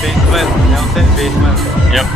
basement, downstairs basement. Yep.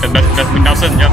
That, that, that's been downstairs, yep.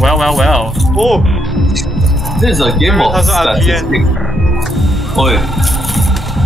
Well, well, well. Oh! This is a game of statistics. Oi.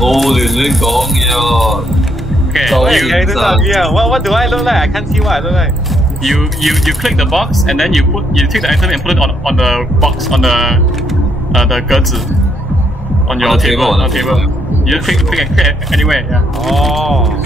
Oh, Lin Lin Gong, yeah. Okay, so you, what, what do I look like? I can't see what I look like you you you click the box and then you put you take the item and put it on on the box on the uh, the 格子 on your On the table, table, on on the the table. You just click click and click anywhere. Yeah. Oh.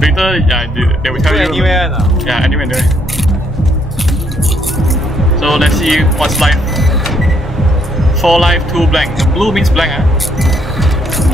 Later, yeah, they, they will tell Put you. anywhere now. Yeah, anywhere, anywhere. So let's see what's life. Four life, two blank. The Blue means blank, huh?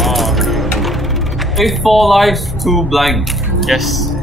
Oh, okay. Hey, four lives, two blank. Yes.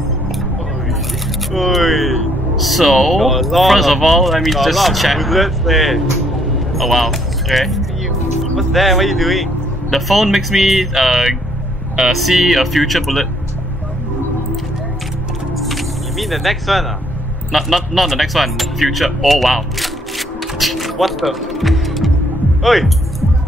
Oi. So Got a lot first of- of all, let me Got a lot just of check. bullets there. Oh wow. Okay. What's that? What are you doing? The phone makes me uh, uh, see a future bullet. You mean the next one? Ah? Not not not the next one. Future. Oh wow. What the? Oi!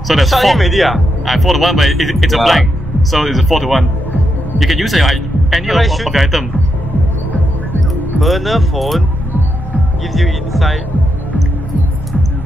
So there's Shot four. him already ah? I four to one, but it, it's a Wow. blank. So it's a four to one. You can use your, any of, Alright, of your item. Burner phone gives you insight.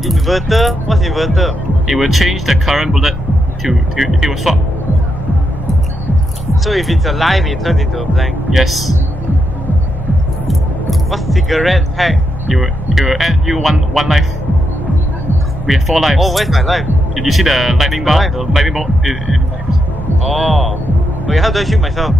Inverter? What's inverter? It will change the current bullet to, to it will swap. So if it's alive, it turns into a blank. Yes. What's cigarette pack? You will, it will add you one one life. We have four lives. Oh, where's my life? Did you see the lightning bolt? The lightning bolt is, is lives. Oh. Wait, how do I shoot myself?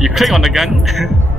You click on the gun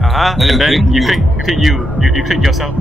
Uh huh. Then and then click you click you click you you, you click yourself.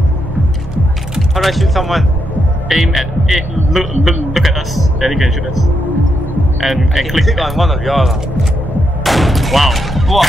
How do I shoot someone? Aim at it. Look, look look at us. Then you can shoot us. And I and can click. click on one of y'all. lah. Wow. Wow.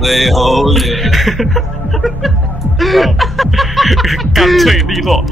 你好嘢。哇干脆利落。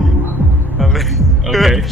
Okay.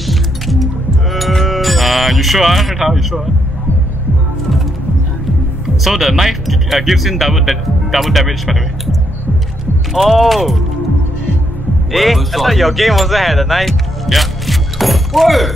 Uh, Uh, you sure? Ah, How you sure? ah? So the knife uh, gives in double da- double damage, by the way. oh. Eh, I thought your game also had a knife. Yeah. 喂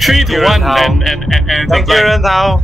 ，Three to one, now. and and and, and it's a Thank you, blank. Ren Tao.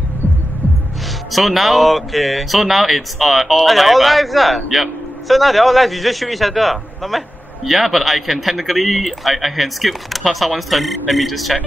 So now, Okay. so now it's uh, all Ah, they're all live. lives, ah. Yep. So now they're all lives, you just shoot each other, ah. not meh? Yeah, but I can technically I, I can skip plus someone's turn. Let me just check.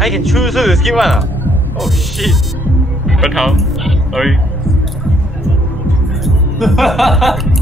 I can choose who to skip one, ah. Oh shit. But how? Sorry.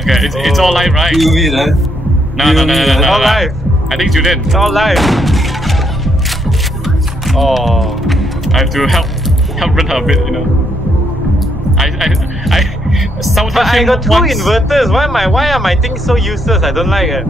Okay, it's, it's all live, right? you mean eh? No, no, no, no, no, no. All live. I think Julian. It's all live. Oh. I have to help help run her a bit, you know. I I I sometimes But I got two once, inverters. Why am I why are my things so useless? I don't like it.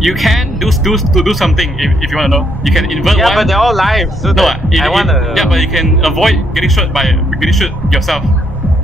You can do do to do something if, if you wanna know. You can invert Yeah, one. but they're all live. So no, that uh, it, I it- wanna yeah, but you can avoid getting shot by getting shot yourself.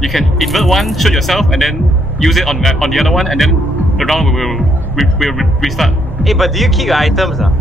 You can invert one, shoot yourself, and then use it on on the other one, and then the round will will, will re- restart. Hey, but do you keep your items? Ah?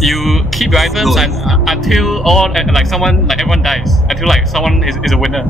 You keep your items and, uh, until all uh, like someone like everyone dies until like someone is, is a winner,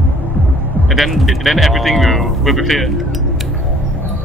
and then then everything will will be cleared.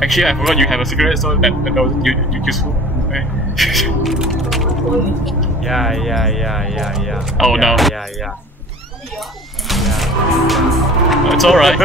Actually, I forgot you have a cigarette, so that, that was u- u- useful. Yeah, yeah, yeah, yeah, yeah. Oh, yeah, no. Yeah, yeah. it's all right.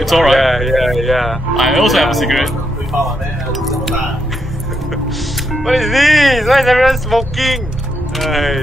It's all right. Yeah, yeah, yeah. I also have a cigarette. What is this? Why is everyone smoking? Are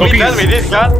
we Smoking done is- with this gun?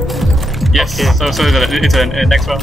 Yes. Okay. So so it's a, it's a, next round.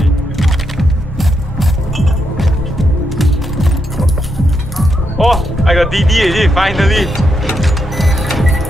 Oh, I got DD already, finally.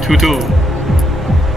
Two two.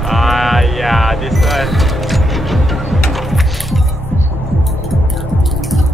Ah, yeah, this one.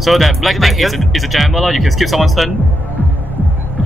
So that black thing is a, is a jammer. You can skip someone's turn.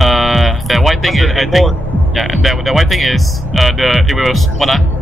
Uh, the white thing What's is I think yeah. The, the white thing is uh the it will what ah?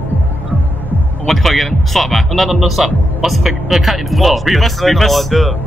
Again? Swap ah? No no no swap. What's the uh, cut in Uno? What's Reverse turn reverse. Order?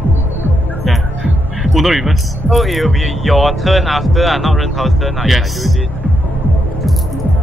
Yeah. Uno reverse. So it will be your turn after, ah, not Ren Tao's turn. If Yes. I do this.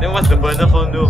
Then what's the burner phone do?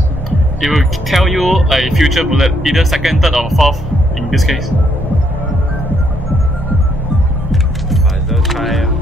It will tell you a future bullet, either second, third, or fourth in this case. Try. ah.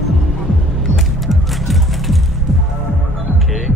Okay,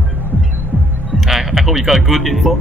I, I hope you got good info.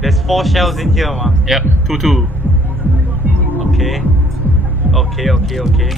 Okay. There's four shells in here, ma. Yep, 2 2. Okay. Okay, okay, okay.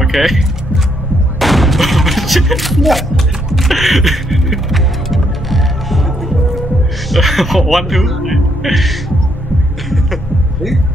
Okay. One, two.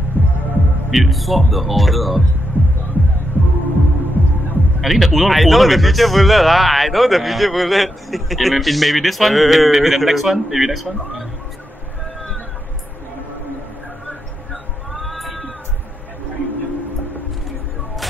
You- Swap the order. Ah. I think the Uno, I Uno know the reverse. future bullet, ah. I know the Yeah. future bullet. It may, it may be this one, maybe, maybe the next one, maybe next one.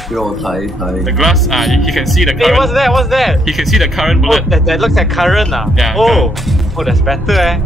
Yo, Thai, Thai. The glass, ah, he, he can see the hey, what's that? What's that? He can see the current Oh, bullet. that, that looks like current, ah. Yeah, Oh, oh, that's better, eh.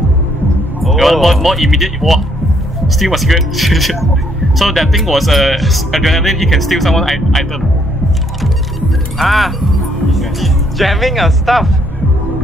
Oh. More, more, more immediate. Wow. Steal was good. so that thing was uh, adrenaline. He can steal someone's i- item. Ah, he's jamming our stuff.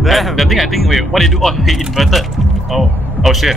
Damn. The thing I think, wait, what did he do? Oh, he inverted. Oh, oh shit.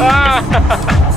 ah.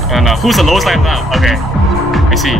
uh, no. Who's the lowest life now? Okay, I see.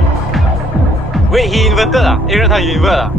Wait, he inverted, ah. Aaron, how you invert, ah?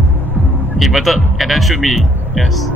He inverted and then shoot me. Yes.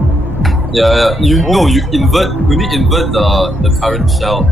Yeah, yeah. You Oh. no, you invert. You need invert the the current shell.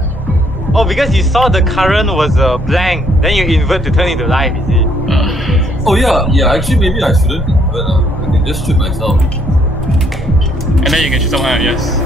Oh, because you saw the current was uh, blank, then you invert to turn into life, is it? Uh, Oh yeah, yeah. Actually, maybe I shouldn't invert. Uh. I can just shoot myself. and then you can shoot someone. else, Yes.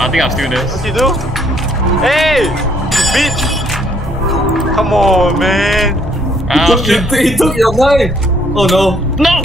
I think I'll steal this. What you do? Hey! Bitch! Come on, man! Oh he, shit! took, he took your knife. Oh no. No!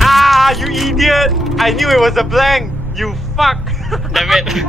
Ah, you idiot! I knew it was a blank! You fuck! Damn it!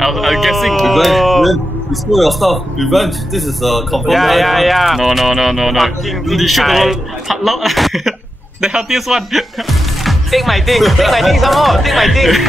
I was, I was guessing. Oh. Revenge. Revenge. You stole your stuff. Revenge. This is a confirmed yeah, yeah, ah. yeah. No, no, no, no, no. Fucking You shoot guy. the the healthiest one. Take my thing! Take my thing some more! Take my thing!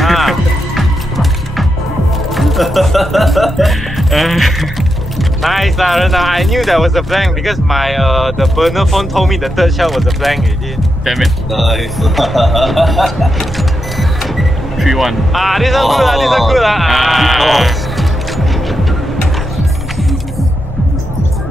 Ah. Nice, lah, Rena. I knew that was a blank because my uh the burner phone told me the third shell was a blank already. damn it. Nice. 3 1. Ah, this one good, lah. This one good, lah. Ah.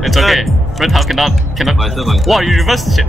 It's okay. Red Hawk cannot. cannot. my turn, my turn. Wow, you reversed shit.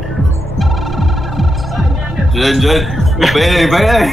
Jen, Jen. Bang, bang.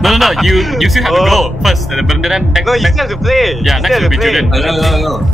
No, no, no. You you still have to Oh. go first. uh, But then next. No, you next still have to play. Yeah, You next still will be have to Julian. I know, I know, I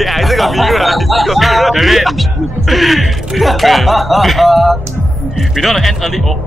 Yeah, Isaac got bigger, lah. Isaac got bigger. Damn it. we don't want to end early. Oh.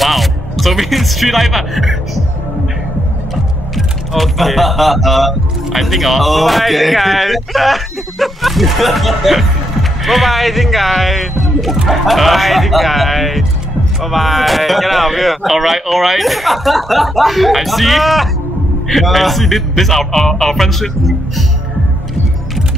Wow. So it means three life. ah. Okay. I think. Uh, Oh. Bye, Okay. guys. Bye bye, Ding guy. Bye, Ding guy. Bye bye. Get out of here. all right, all right. I see. I see. This, this our, our our friendship.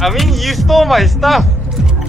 I mean, you stole my stuff.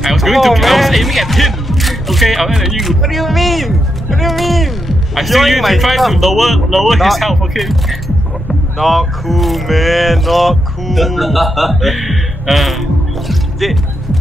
I was going Oh, to. I was aiming at him. Okay, I'll aim at you. What do you mean? What do you mean? I Stealing you to try to lower lower his health. Okay. Not cool, man. Not cool. The,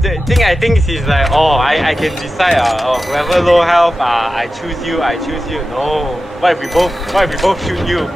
the thing I think is like, oh, I, I can decide, uh, oh, whoever low health, uh, I choose you, I choose you. No. Why we both, Why we both shoot you?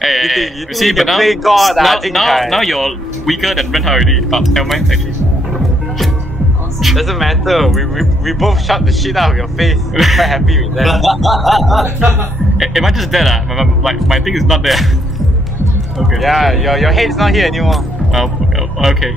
hey, You think- you you see, but now, play God, now, now, now you're weaker than Ren already. Oh, never mind, actually. Doesn't matter. We, we, we both shot the shit out of your face. We're quite happy with that. Am I just dead? Ah, my, my, my- my thing is not there. okay. Yeah, your, your head's not here anymore. Oh, okay.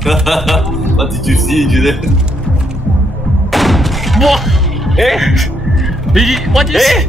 what did you see, Julian? What? Eh? Did you, what did you Eh? see?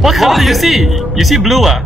What color did you see? You see blue ah?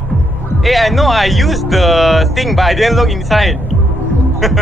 Hey, I know I used the thing, but I didn't look inside.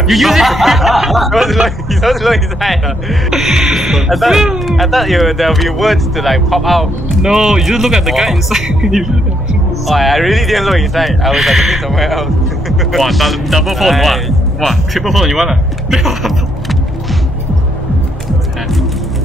You use it? supposed to look, you're supposed to look inside. I thought, I thought you, there'll be words to like pop out. no, you look at the guy Oh. inside. Oh, I really didn't look inside. I was like looking somewhere else. wow, dou- double phone, Nice. wow. Wow, triple phone, you want ah?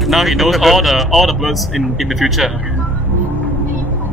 Now he knows all the all the birds in, in the future.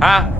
huh?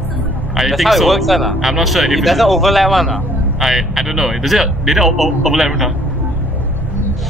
I That's think how it so. works, one. I'm not sure if It doesn't overlap one. Uh. I I don't know. Does it did it o- o- overlap or not?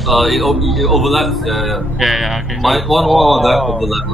Uh, it, it overlaps. Yeah, yeah. Yeah, yeah, okay. My one one of them Oh. overlap.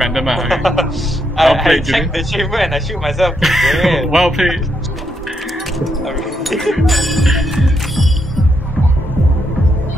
Random, ah, okay. I, Well I played, check Julian. the chamber and I shoot myself. Well played.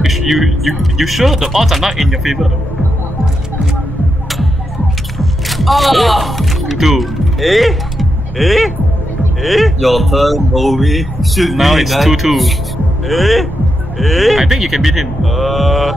You, you, you, you sure the odds are not in your favor? Two, two. eh? Eh? Eh? Your turn, Obi. Shoot Now me, it's man. two, two. Eh? Eh? I think you can beat him. Uh,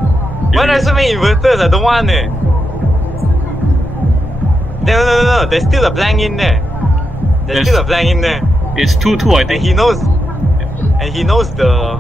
why are so many inverters? I don't want it. No, no, no, no. There's still a blank in there. There's Yes. still a blank in there, It's two, two. I and think. he knows. And he knows the.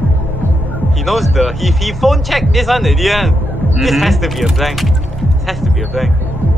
He knows the. He he phone checked this one at the end. This Mhm. has to be a blank. This has to be a blank.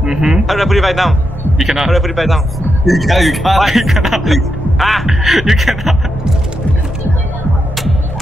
Mm-hmm. How do I put it back down? You cannot. How do I cannot. put it back down? You can't. You can't. you cannot. Ah! you cannot.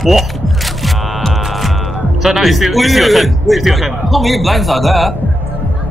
Whoa. Ah. So now it's still, wait, it's still wait, your turn. wait, wait, It's still your wait. turn. How many blanks are there?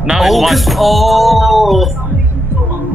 Now oh, it's one. oh.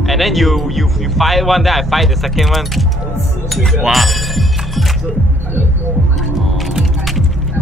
And then you you you fight one, then I fight the second one. Wow.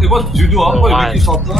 Hey, what did you do? Huh? What you make it shorter?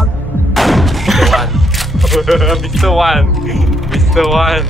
Mr. One. Mr. One.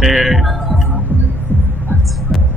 Hey.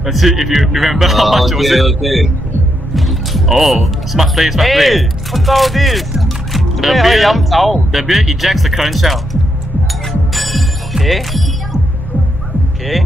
Let's see if you remember how Ah, much was okay, it. okay. Oh, smart play, smart Hey, play. what's all this? The Where beer, Yam Zhao? the beer ejects the current shell. Okay. Okay.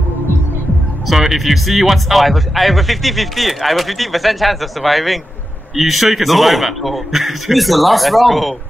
So if you see what's Oh, I have a, I have a 50-50. I have a 50% chance of surviving. you sure you can No. survive? ah? Oh, This is the last let's round. go.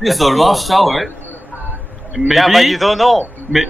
This is the last shell, right? Maybe. Yeah, but you don't know. may-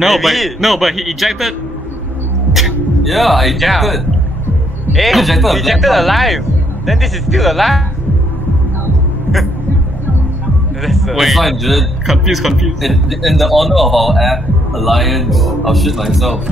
no, Maybe. but no, but he ejected. Yeah, I ejected. Hey, Ejected a ejected black alive. Then this is still alive. That's a, Wait. Fine, Jun. Confused, confused. In, in the honor of our app, alliance, I'll shoot myself.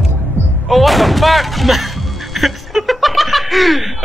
Oh, what the fuck?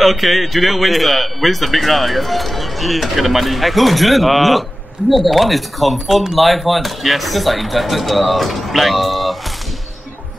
okay, Julian wins the wins the big round. I guess. Get the money. Heck, No, Jun, Uh, look. No, that one is confirmed live one. Yes. Because I injected the Blank. Uh,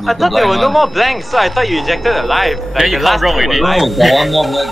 I thought there were no more blanks, so I thought you ejected alive. Like Then you the can't last roll two already. No, got one more blank.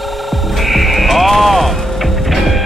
Oh!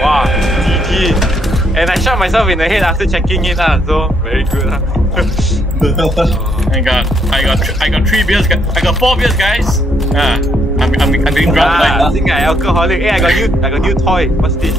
Wow, GG. And I shot myself in the head after checking it out, so very good. ah. I got I got I got three beers. gu- I got four beers, guys. Ah, I'm I'm, I'm getting drunk. ah, I think I alcoholic. Hey, I got new I got new toy. What's this?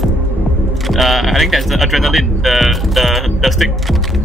Uh, I think that's the adrenaline, the the the stick.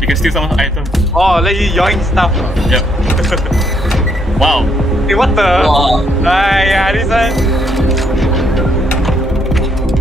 You can steal someone's item. Oh, let you yoink stuff. Yep. Wow. hey, what the? Wow. Ah, yeah, this one.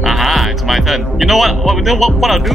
Aha, it's my turn. You know what? What, you know what, what I'll do?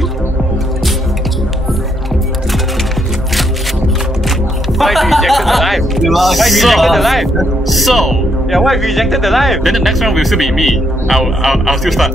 Why have you ejected alive? Why have you So- ejected alive? So, Yeah, why have you ejected alive? then the next round will still be me. I'll, I'll, I'll still start.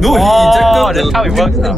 No, he Oh, ejected that's the how it works now.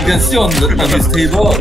You can see on, the, on his table.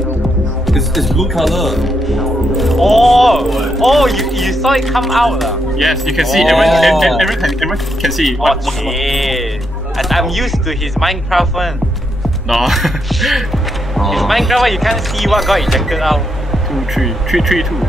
It's, it's blue color. Oh, oh, you, you saw it come out. lah. Yes, you can see. Oh. Everyone, everyone, everyone, can, everyone can see. Oh, What, what, what, shit. I- I'm used to his Minecraft one. no. His Oh. Minecraft one, you can't see what got ejected out. two, three, three, three, two.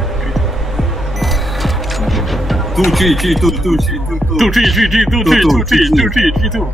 Two, three, three, two, two, three, two, two. Two, three, three, three, two, Two, three, two, two, three, three, two, three, three, two.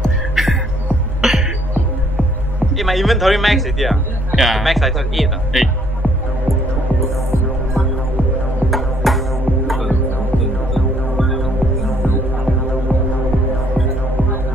Hey, my inventory max already. ah. Yeah. Max item 8. ah. Eight.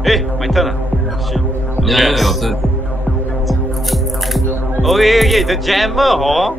Hey, my turn. ah. Shit. Yeah, Yes. your turn. Okay, okay, the jammer, oh,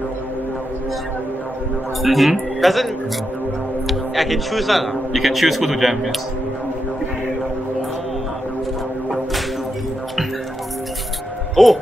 Mm-hmm. doesn't. I can choose one. ah. You can choose who to jam. Yes. Oh!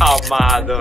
Amada.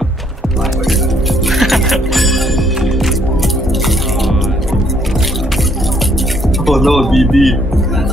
oh no, DD.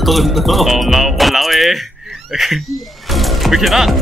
Oh no. Oh no, eh. we cannot.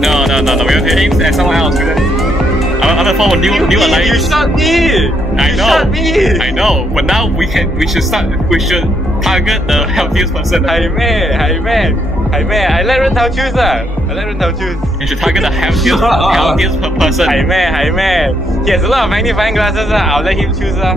No, no, no, no. We have to aim at someone else. I'm gonna follow new, new alliance. You shot me. I you know. Shot me. I know. But now we can. We should start. We should target the healthiest person. Hey man. Hey man. Hey, man! I let Ren Tao choose. Uh. I let Ren Tao choose. You should target the healthiest, healthiest per person. Hey, man! Hey, man! He has a lot of magnifying glasses. Uh. I'll let him choose. Uh.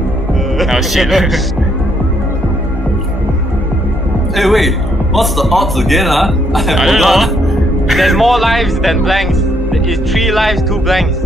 oh shit. hey, wait. What's the odds again, huh? I, have I don't know. There's more lives than blanks. It's three lives, two blanks.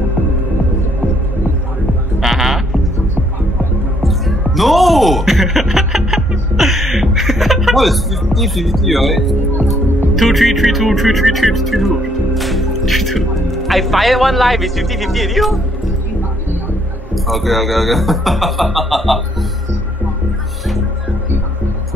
Uh huh. No! what is 50 50, right? Two, three, three, two, three, three, three, three, two. Three, two. I fired one live, it's 50 50 at you. Okay, okay, okay.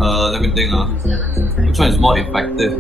uh, let me think. Uh. Which one is more effective?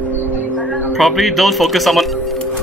Probably don't focus someone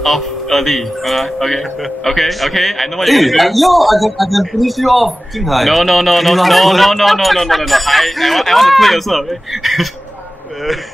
off early. Uh, okay. Okay. Okay. I know what Hey, you're like, doing. yo, I can, I can finish you off, Jinghai. No, no, no, no, no, no, no, no, no, no, no, no. I, I, want, I want to play also. Okay?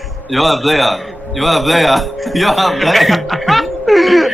You wanna play? Uh? You wanna play? Uh? You wanna play?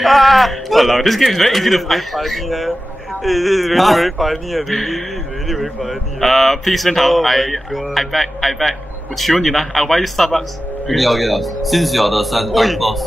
ah, Walao, this game is very easy to very find. funny. Eh. It is really Huh? very funny. eh. The really is really very funny. eh. Uh, please, Ren Tao, Oh my I, God. I beg, I beg. 我求你了，I'll buy you Starbucks. okay, okay. uh, Since you're the Santa Oi. Claus.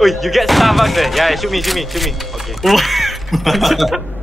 Oh, you get Starbucks eh? Yeah, shoot me, shoot me, shoot me. Okay.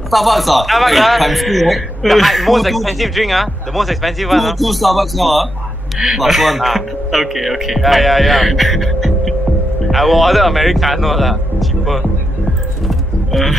Starbucks, uh, Starbucks, ah. times two, right? The hi- most Two- two- expensive drink, ah. The most expensive one, Two, ah. two Starbucks now, uh. Plus one. Ah, okay, okay. Yeah, yeah, yeah. I will order Americano lah, cheaper. Uh,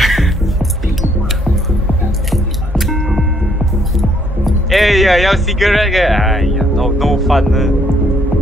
Eh, yeah, yeah, cigarette ke? Aiya, no, no fun. eh.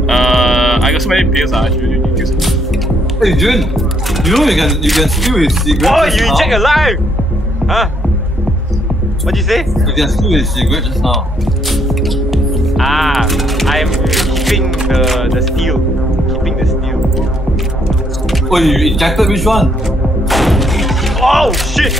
uh, I got so many beers. Uh, should you use it? Hey, Jun, you know you can you can steal his cigarette. Oh, you now. check alive! Huh? What do you say? You can steal his cigarette just now. Ah, I'm keeping the the steel. Keeping the steel. Oh, you ejected which one? Oh shit!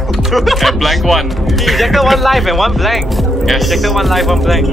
A blank one. he ejected one life and one blank. Yes. Ejected one life, one blank.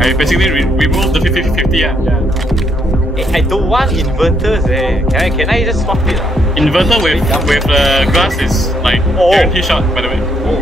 I basically re- removed the 50 50. Yeah. yeah. Eh, I don't want inverters eh. Can I can I just swap it? Inverter with with the glass is like Oh. guarantee shot. By the way. Oh.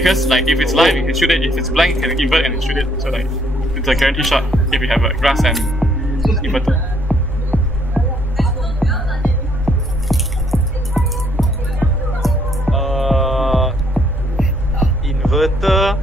Because like if it's live, you can shoot it. If it's blank, you can invert and shoot it. So like it's a guarantee shot if you have a grass and inverter. Uh, inverter.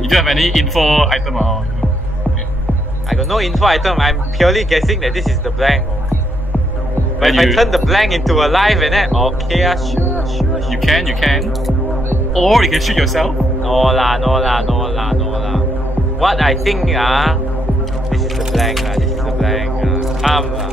You don't have any info item or I got no info item. I'm purely guessing that this is the blank. But if Then I turn the blank into a live and then okay, I sure. You can you can, or you can shoot yourself. No lah, no lah, no lah, no lah. What I think ah, this is the blank lah, this is the blank ah. Come lah.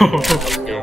Okay.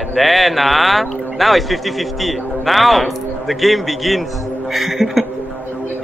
And then ah, now it's 50-50. Now Uh-huh. the game begins.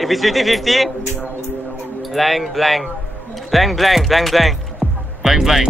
if it's 50-50, blank, blank, blank, blank, blank, blank. blank blank.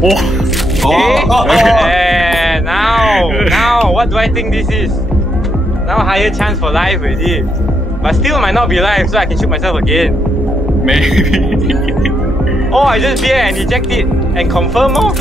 Oh. Okay. Oh. and now, now, what do I think this is? Now higher chance for live already. But still might not be live, so I can shoot myself again. Maybe. Oh, I just beer and eject it and confirm oh.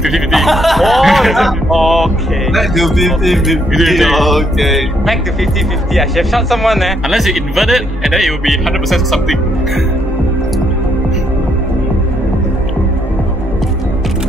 50 50. Oh, okay. Back to 50 50. Okay. Back to 50-50. I should have shot someone eh. Unless you invert it and then it will be 100% something.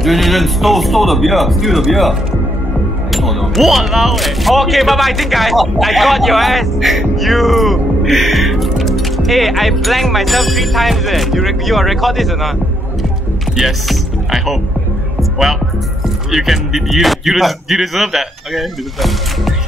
Jun, Jun, Jun, stole, stole the beer. Steal the beer. Oh no. Walao eh. Okay, Baba, I think I, I got your ass. You. Hey, I blanked myself three times eh. You, rec- you record this or not? Yes, I hope. Well, you can you you, des- you deserve that. Okay, you deserve that.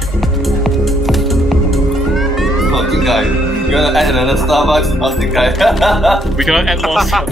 Guy. You wanna add another Starbucks? Jing guy. We cannot add more stuff.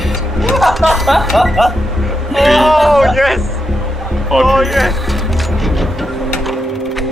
Oh, yes. oh, Oh, yes.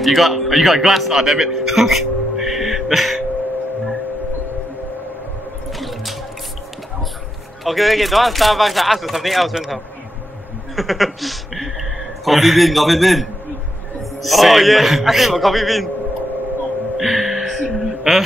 You got you got glass. Oh damn it. Okay, okay, don't want Starbucks. I ask for something else, Ren coffee bean, coffee bean. Oh, Same. yes. Ask him for coffee bean. Uh,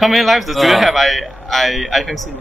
how many lives does Uh. Julian have? I I I can see.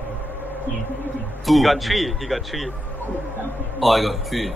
Two. He got three. He got three. Oh, I got three.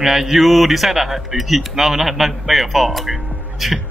Yeah, you decide that. He no no no not your fault. Okay.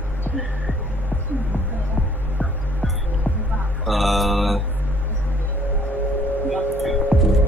呃，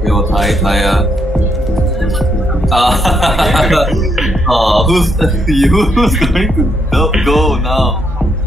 给我抬一抬啊！ uh, who's who's going to go,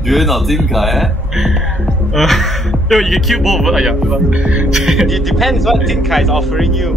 Go now? Yuan or Kai? Uh, yo, you can kill both. Uh, yeah. It depends what Jin Kai is offering you.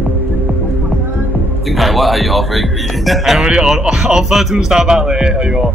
Jin Kai, what are you offering me? I already o- offer two Starbucks. Eh, aiyo.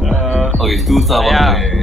Uh, okay, two star one. Yeah. Okay.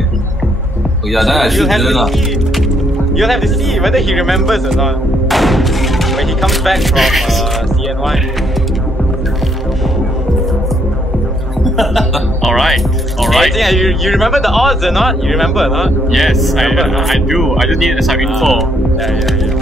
Oh yeah, then I You'll should have do to see. You'll have to see whether he remembers or not. When he comes back from uh, CNY. all right, all right. Hey, Jing, you, you remember the odds or not? You remember or not? Yes, I, Remember. I do. I just need some info. Yeah, yeah, yeah.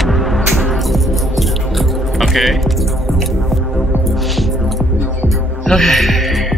Okay.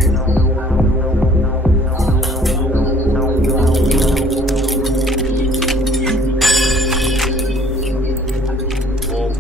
Whoa.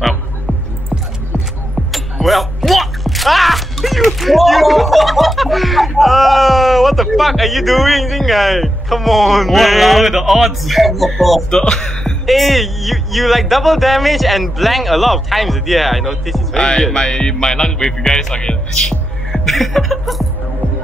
Well, Well, what? ah! You, you, uh, what the fuck are you doing, Jing Kai? Come on, Wow, man. the odds. the, Hey, you, you like double damage and blank a lot of times, yeah. I noticed it's very I, weird. my my luck with you guys again.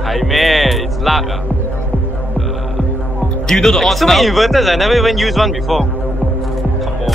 Hi, man, it's luck. Uh, Do you know the like, odds so now? many inverters, I never even used one before. Come on.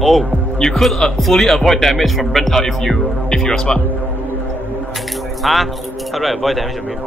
Oh, You could uh, fully avoid damage from Brenta if you if you're smart. huh? How do I avoid damage from him?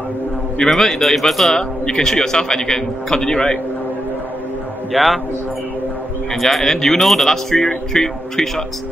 You remember in the inverter, you can shoot yourself and you can continue, right? Yeah? And yeah, and then do you know the last three three three shots?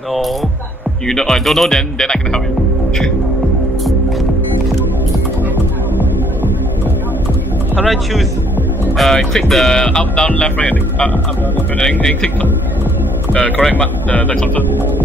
No. You know, uh, don't know, then then I can help you. How do I choose? uh, click the up, down, left, right, Uh, up, down, left, right, and click the correct mark, the, the confirm.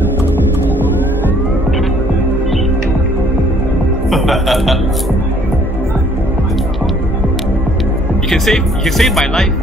You can save, you can save my life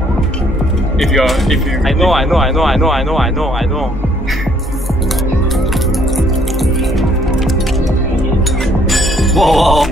if you're, if you. I know, I know, I know, I know, I know, I know, I know. Whoa, whoa.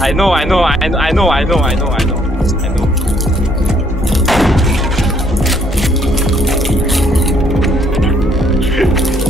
I know, I know, I know, I know, I know, I know, I know, I know.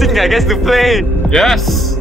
everything I gets to play! Yes!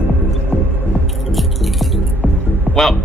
Well.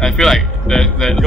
I feel like that, that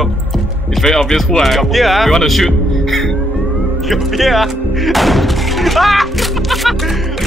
it's very obvious who I yeah. we want to shoot. yeah.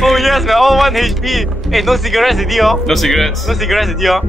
oh yes, we're all one HP. Hey, no cigarettes with you. No cigarettes. No cigarettes with you.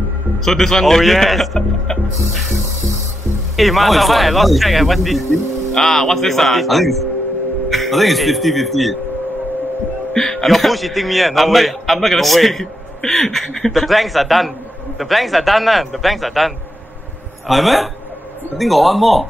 So this one. Oh yes. hey, man, oh, I lost track. What's this? Ah, what's hey, this? What's ah? This? I think it's, I think it's 50-50. You're bullshitting me, eh? No I'm way. not. I'm not gonna No say. The blanks are done. The blanks are done, eh? The blanks are done. Hi, man. I think got one more.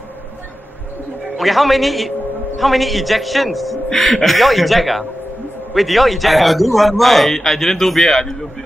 Okay, how many e- how many ejections? Did y'all eject ah? Wait, did y'all eject? I, I do one more. I, I didn't do beer. I didn't do beer.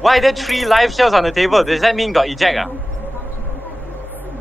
Why are there three live shells on the table? Does that mean got eject ah?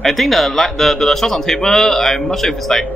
I think the li- the the shots on table. I'm not sure if it's like.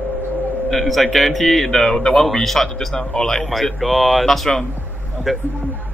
Uh, It's like guarantee the the one we shot just now or like Oh my god. last round. The,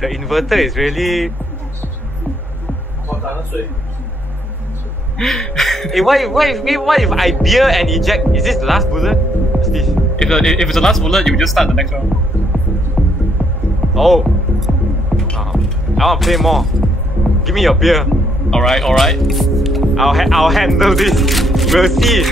the inverter is really. Hey, what if, what if, wait, what if I beer and eject? Is this the last bullet? What's this? If the, if it's the last bullet, you just start the next round. Oh. Ah, I want to play more. Give me your beer. All right, all right. I'll ha- I'll handle this. We'll see.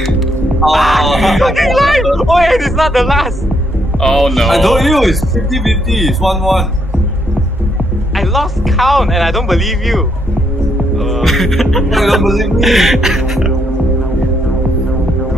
Oh. Fucking live! Oh, and it's not the last. Oh no. I told you it's 50 50. It's 1 1. I lost count and I don't believe you. Uh, You don't believe me?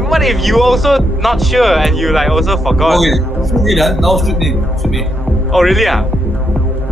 what if you also not sure and you like also forgot? Okay, shoot me then. Now shoot me. Shoot me. Oh really ah?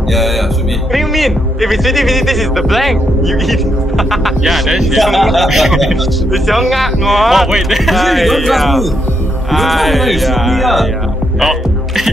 Yeah, yeah, should be. What do you mean? If it's 50 50, this is the blank. You eat. yeah, that's it. It's your ngak, Oh, wait. That's it. Don't trust me.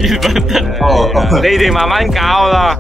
You don't trust me. Oh. oh. oh. Đây thì mà my cao là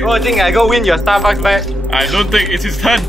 Bro, I think I go win your Starbucks back. I don't think it is turn.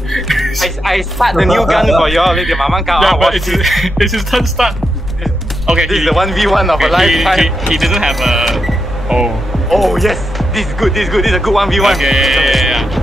I, I start the new gun for you. Lady Mamang Kao. Yeah, but it's, it's his turn start. Okay, this he, is the one v one of okay, a lifetime. He, he, he, doesn't have a. Oh. Oh yes, this is good. This is good. This is a good one v one. Okay, yeah, yeah, yeah.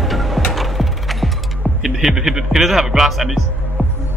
He, he, he, he doesn't have a glass at least.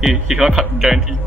He he cannot cut guarantee.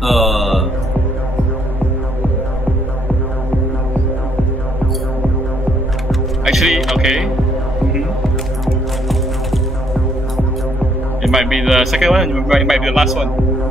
Uh. Actually, okay. Mm-hmm. It might be the second one, it might be the last one.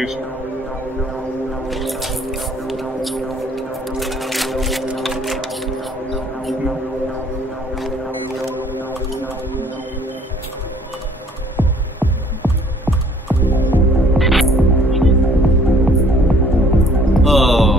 Uh,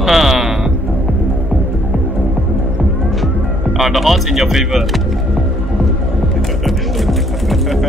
Huh. Are the odds in your favor?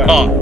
oh,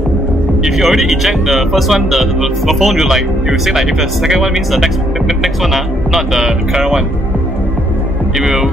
if you already eject the first one, the, the, the phone will like you say like if the second one means the next the, next one, ah, not the current one. It will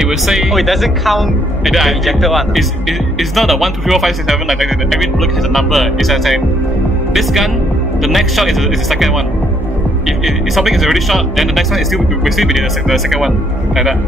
it will say Oh, it doesn't count and the ejected one. It's, it, it's not a 1, 2, 3, 4, 5, 6, 7, like, like, every bullet has a number. It's like saying, this gun, the next shot is, the- is the second one. If, if, if something is already shot, then the next one is still will still be the, the second one. Like that.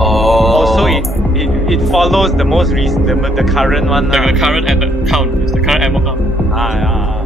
Oh, Also, it, it, it follows the most recent, the, the current one. The, lah. the current and the count. It's the current ammo count. Ah, ah,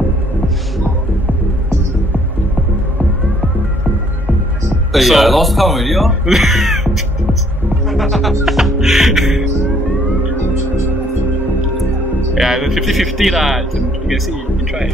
Hey, So- I lost count already, oh. yeah, 50 50 lah. You can, you can see, you can try.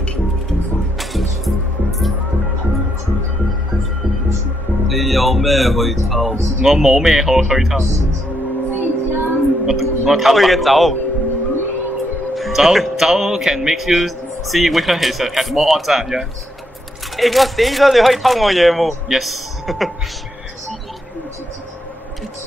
你有咩去偷？我冇咩好去偷。我我啊。偷佢嘅酒酒，走走 can make you see which one has, has more odds 啊。Yeah. 誒我死咗，你可以偷我嘢冇？Yes.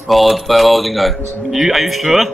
哦，弊喎，點解？You are you sure?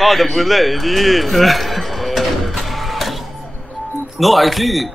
Oh, the bullet already. No, actually,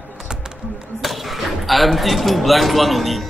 I empty two blank one only.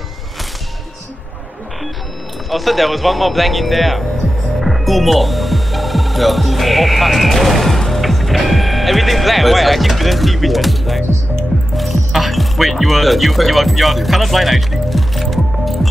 Also, there was one more blank in there. Two more. There are two Oh more. fuck. Everything black and But white. I actually couldn't see which one was blank. Ah, wait, you were you you are you are colorblind actually.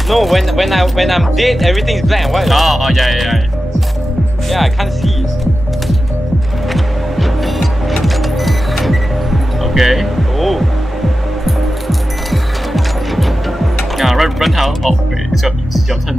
No, when when I when I'm dead, everything's black and white. Oh, oh yeah, yeah, yeah. Yeah, I can't see. Okay. Oh, Yeah, run run how? Oh, wait, it's your it's your turn.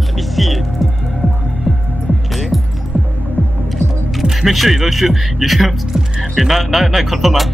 let me see it. Okay. Make sure you don't shoot. You okay, now now now you confirm ah.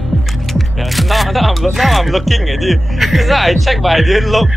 Yeah, now, now I'm now I'm looking at. This why I checked, but I didn't look.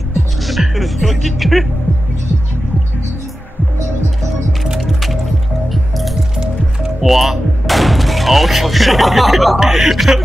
it's. Wow. Okay. okay.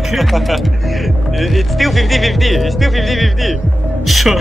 It's still 50-50. It's still 50-50. Sure.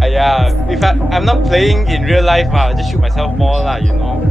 Uh, yeah, if I, I'm not playing in real life, uh, I'll just shoot myself more, lah, you know.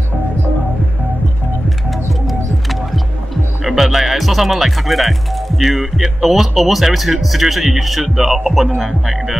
But like I saw someone like calculate that you it, almost almost every situation you shoot the opponent ah, like the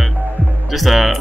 just a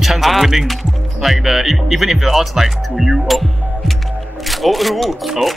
chance Ah. of winning. Like the even if the odds like to you oh Oh, ooh, oh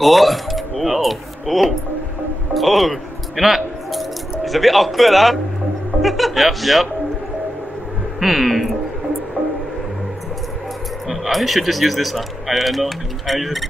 Oh, oh, oh oh, oh. you know what? It's a bit awkward, huh? Yep, yep. Hmm. Uh, I should just use this lah. I, I know. I use it.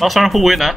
Last round who win ah?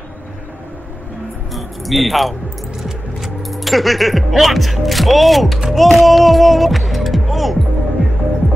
me. How? What? Oh! Whoa, whoa, whoa, whoa, whoa! Oh!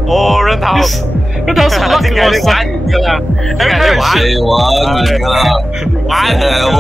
Oh, 人头！ This, that was 我 luck 净系 was 你玩 like 㗎啦， every 净系你 time 玩 I 谁玩完㗎啦？玩诶我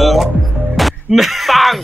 bang!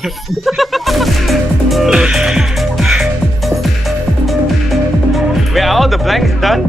Wait, are all the blanks done?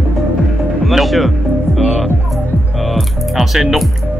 I'm not Nope. sure. Uh, uh, I'll say nope.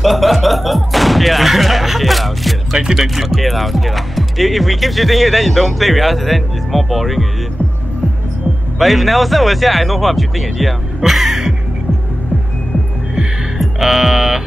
Okay lah, okay lah, okay lah. Thank you, thank you. Okay lah, okay lah. If, if we keep shooting you, then you don't play with us, then it's more boring already. But if Nelson was here, I know who I'm shooting at ah. uh,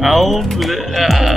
I'll uh,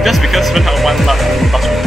just because Ren had one last last one.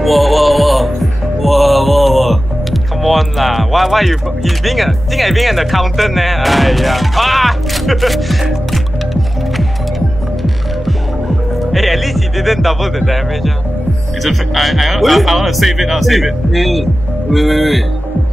Whoa, whoa, whoa. Whoa, whoa, whoa. Come on lah. Why why you he's being a think I being an accountant eh? Aiya. Ah Hey at least he didn't double the damage ah. It's a, I, I, I, I, want to save it. I'll save it. Wait, wait, wait, wait.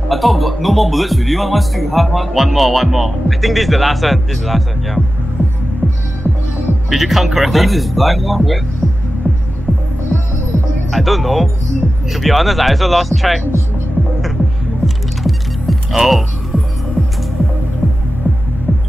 I thought got no more bullets already. One, one still have one. One more, one more. I think this is the last one. This is the last one, yeah. Did you count correctly? This is blind one, right? I don't know. To be honest, I also lost track. Oh.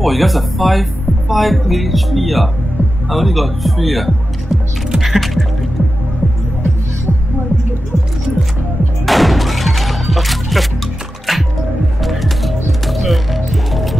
Oh, you guys have five, five HP ah. I only got three ah.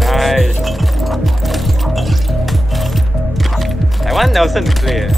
Nice. I want Nelson to play. eh.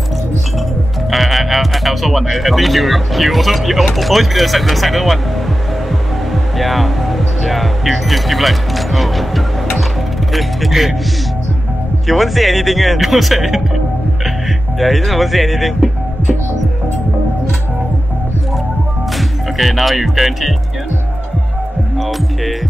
I, I, I, I also want. I, I think you, you also, you always be the, si- the silent one. Yeah, yeah. You, you, you be like, oh, he won't say anything. eh. you don't say anything. Yeah, he just won't say anything. Okay, now you guarantee. Yeah. Okay.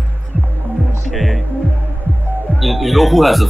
Okay. You, you know who has the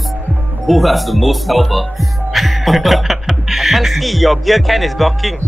who has the most health ah? I can't see your beer can is blocking.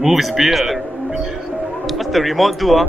Move his beer. What's the remote do? Ah?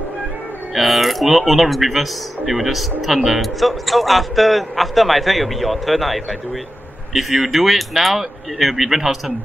Uh, Uno, Uno reverse. It will just turn the. So so after after my turn, it'll be your turn ah, if I do it. If you do it now, it, it will be Renhouse turn.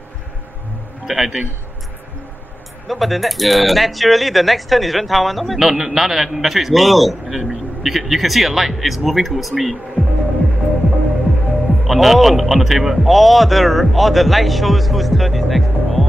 I think. No, but the ne- Yeah. naturally the next turn is Ren Tao, no man. No, no now that naturally it's me. Naturally it's me. You can you can see a light. It's moving towards me. On the Oh. on, the, on the table. All the all the light shows whose turn is next. Oh.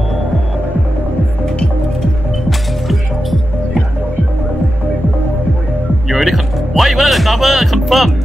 You already con- Why you want to double confirm?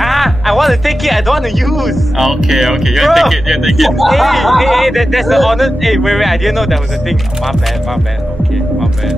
Ah, I want to take it. I don't want to use. Okay, okay. You Bro. take it. You take it. hey, hey, hey, that, that's the honor. Hey, wait, wait, I didn't know that was a thing. My bad, my bad. Okay, my bad.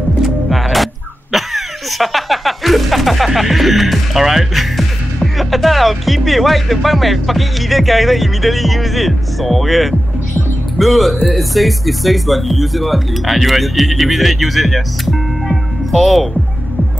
Nah. All right. I thought I'll keep it. Why the fuck my fucking idiot character immediately use it? So yeah. No, no, it it says it says when you use it, what you, Uh, you, will- you you immediately use it. Yes. Oh.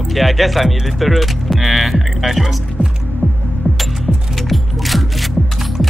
Okay, I guess I'm illiterate. Eh, I, I should.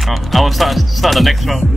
Oh, I will start start the next round.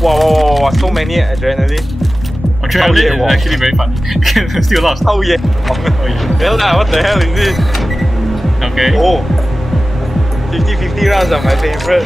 Wow, wow, wow, wow, so many adrenaline. Okay, Oh, yeah, is wow. actually very funny. Still lost. Oh yeah. Oh, yeah. Hell lah, what the hell is this? Okay. Oh. 50-50 rounds are my favorite.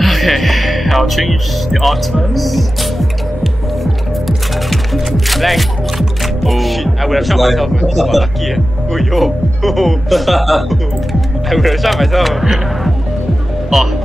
Okay, I'll change the odds first. Blank. Oh, Shit, I would have shot Blank. myself. This was lucky. eh. Oh yo. I would have shot myself. oh.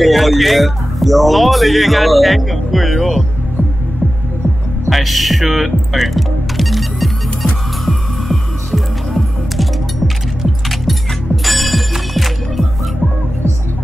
Cánh. Yo, Lỗ lên Jesus. ngang cánh rồi. Yo. I should. Okay.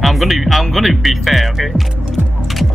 I'm gonna. I'm gonna be fair. Okay.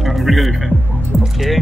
I'm really gonna be fair. Okay.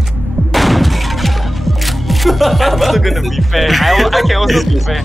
I'm also gonna be fair. I, I can also be fair.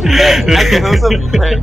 I can also be fair.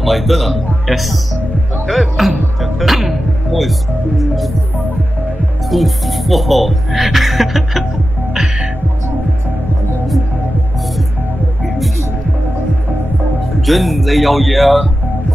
My turn ah. yes. Turn. Your turn. Oh, it's two, four. Jun，你有嘢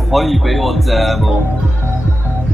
可以俾我借冇？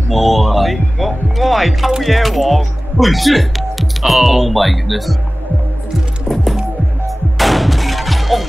冇啊！你我我係偷嘢王。喂，shit！Oh Oh, my goodness.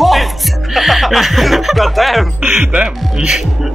Oh, God damn! damn! You,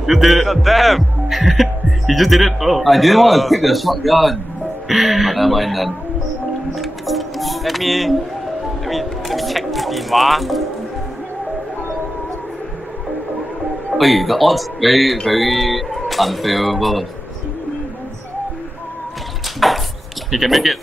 you did it. God damn! you just did it. Oh. I didn't want to uh, take the shotgun. But never mind then. Let me, let me, let me check the Dinhua. Wait, the odds very, very unfavorable. He can make it.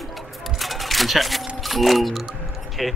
You check. Ooh. Okay.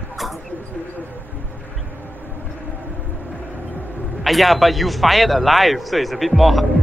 Ah, yeah, but you fired alive, so it's a bit more. Ah.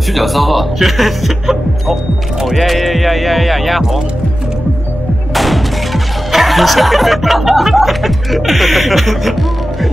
Shoot yourself up. Yes. Oh, oh yeah, yeah, yeah, yeah, yeah, yeah. Oh.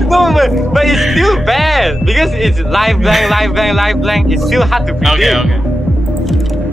no, but, but it's still bad because it's live blank, live blank, live blank. It's still hard to predict. okay, okay.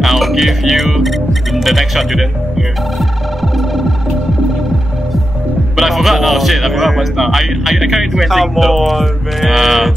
I'll give you the next shot, Julian. Okay. But I forgot. Come Oh shit! I forgot what's man. now. I, I I can't do anything. Come though. on, man.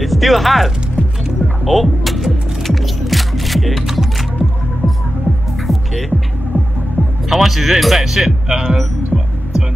it's still hard. Oh. Okay. Okay. How much is it inside? Shit. Uh, what? One.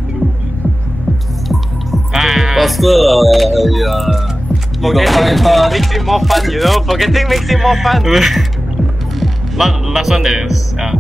Ah. Faster, uh, yeah. You got five Forgetting makes it more fun, you know? Forgetting makes it more fun. last, last one is uh,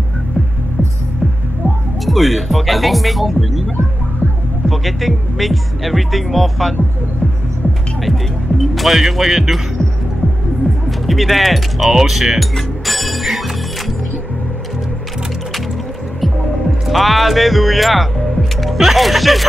Ui, Forgetting lost Forgetting makes everything more fun. I think. what you what you gonna do? Give me that. Oh shit. Hallelujah. Oh shit.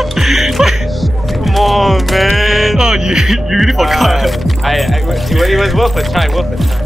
Come on, man. Oh you you really forgot. Uh, I, I, it was- it was worth a try, worth a try.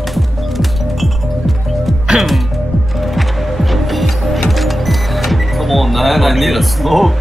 Come on, man, I need a smoke.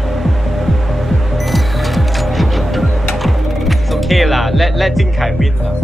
Okay lah. Let let Jing Kai win lah.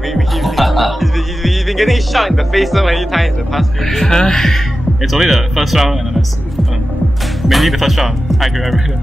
We, we, he's, he's, been- he's, been- he's been getting shot in the face so many times in the past few games. it's only the first round and then it's, um, mainly the first round. I agree. I agree.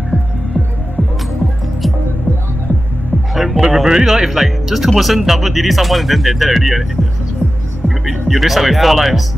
But, but on. really though, if like just two person double DD someone and then they're dead already uh, in the first round, you, you only start Oh, with yeah, four man. lives.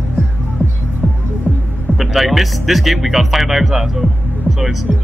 But like this this game we got five lives lah, so so it's uh,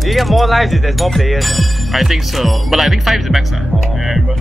Do you get more lives if there's more players? I think so. But I think five is the max lah. Oh. Yeah, but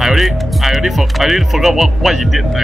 I already I already for, I already forgot what what you did.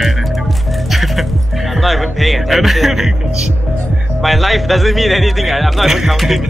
I'm not even paying attention. My life doesn't mean anything. I, I'm not even counting.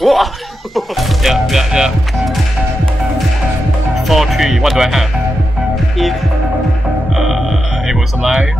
Whoa! yeah, yeah, yeah. Four, three. What do I have? if Uh, it was alive.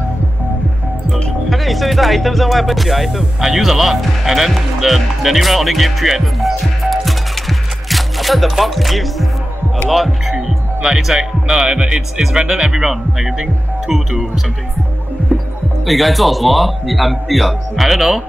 So how come you still use items and what happened to your item? I use a lot, and then the the new round only gave three items. I thought the box gives a lot. Three. Like it's like no, it's it's random every round. Like I think two to something. 你刚才做什么啊？你 empty 啊？ I don't know.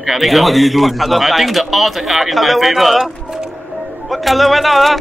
Okay, I think Then what do you do What with colour this one? I think the odds are in my Color went out. favor. ah? What color went out? ah?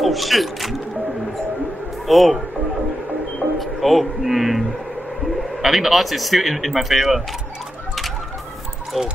Oh shit! Oh. Oh. Hmm. I think the odds is still in, in my favor. Oh.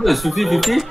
It's 50 50?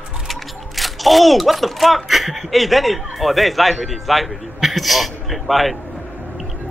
Oh, what the fuck? hey, then it. Oh, then it's live already. It's live already. Oh, bye.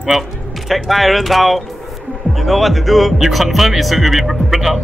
Well, Check my iron now. You know what to do. you confirm it's, it will be burnt out.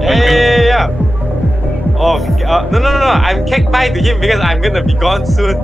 Yeah, yeah, yeah, yeah. Oh, uh, no, no, no, no. I'm kicked by to him because I'm gonna be gone soon.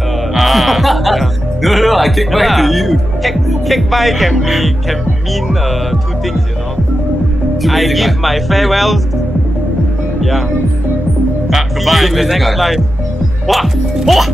Uh, Ah. yeah. No, no, I kick back to you. Kick, kick by can be can mean uh, two things, you know. I give things, my farewells. Yeah. Ah, See goodbye. you in the next guy. life. What? Oh!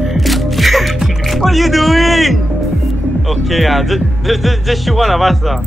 What are you doing? Okay, uh, just, just, just, just shoot one of us. Uh.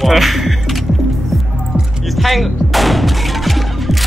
Wow. He's tank.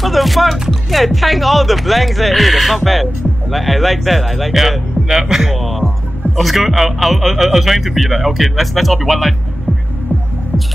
What the fuck? Yeah, tank all the blanks. Eh. Hey, that's not bad. I like, I like that. I like yeah, that. No. I was going. I, I, I, I was trying to be like, okay, let's let's all be one life.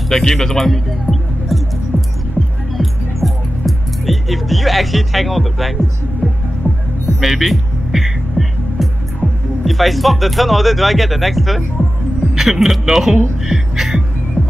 The game doesn't want me to. If do you actually tank all the blanks? Maybe. If I swap the turn order, do I get the next turn? no.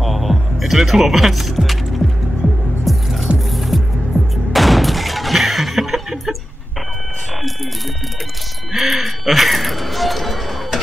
Oh. It's only two of us.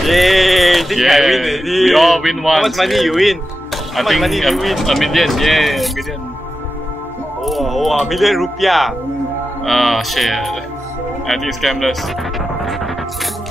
Yay! Think I Yeah, win already. we all win How much once, money yeah. you win? I How much think money a, you win? a million, yeah, a million. Oh, oh, a million rupiah. Ah, shit. I think it's scamless.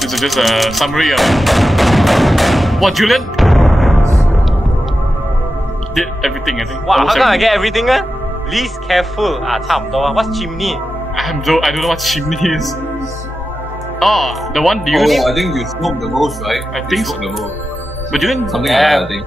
This is just a summary of. What, Julian? Did everything, I think. Wow, how Almost come I everything. get everything? Uh? Least careful. Ah, 差不多. What's chimney? I'm do I don't know what chimney is. Oh, the one do you Oh, I think you smoke the most, right? I You think smoke so. the most. But Julian, Something Yeah. like that, I think.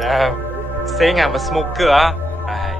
Damn. Saying I'm a smoker, ah. Aye.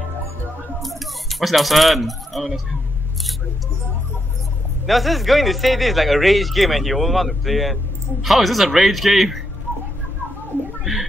what's Nelson? Oh, Nelson. Nelson's going to say this like a rage game and he won't want to play it. How is this a rage game?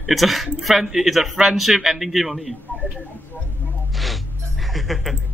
It's a friend. It's a friendship ending game only.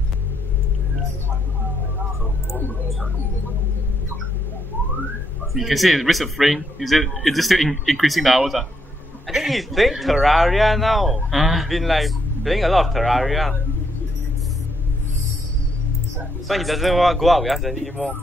You can see his risk of fraying. Is it? Is it still in, increasing the hours? Ah. I think he's playing Terraria now. Ah. He's been like playing a lot of Terraria. So he doesn't want to go out with us anymore.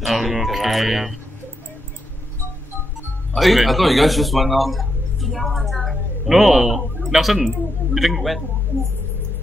Just Oh, playing okay. Terraria. Hey, I thought you guys just went out. No, Nelson. You didn't. When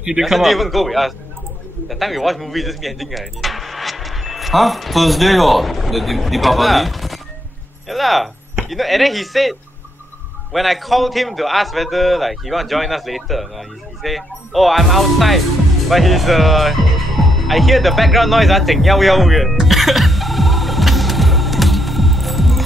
He didn't Nelson come didn't even go with us. The time we watch movies, just me and Jing already. Huh? Thursday or the Deepavali? Yeah lah. You know, and then he said, when I called him to ask whether like he want to join us later, he, he said, oh I'm outside, but he's uh, I hear the background noise. I think yeah we are.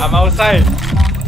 I'm outside,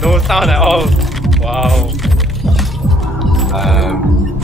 no sound at all. Wow. Um.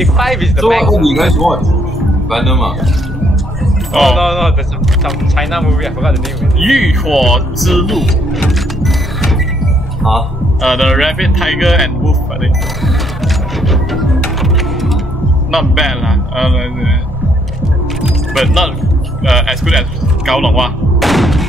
If five is the so max, what you guys watch? Venom ah? No, Oh, no, no, there's some, some China movie. I forgot the name. already. 浴火之路. Huh? Uh, the rabbit, tiger, and wolf. I think. Not bad lah. Uh, but not uh, as good as Gao Long Wa.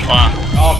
Wow. Oh,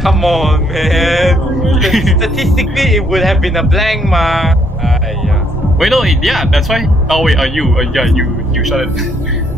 come on, man. Statistically, it would have been a blank, ma. Aiya. Wait, no, it- yeah, that's why. Oh wait, are you, uh, yeah, you, you shut it.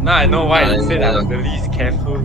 Now I know why I said I was the least careful.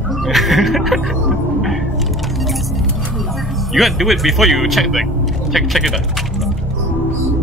you gotta do it before you check the, check, check it. out.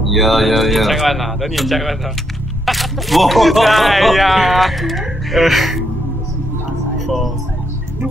yeah, yeah, yeah. Check yeah. one lah, don't need to check one lah. Whoa. Aiya. For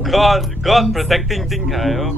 God, God protecting Jing Kai, oh.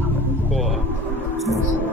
Wow.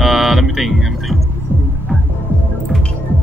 Uh, let me think, let me think.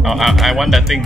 Oh, I, I want that thing.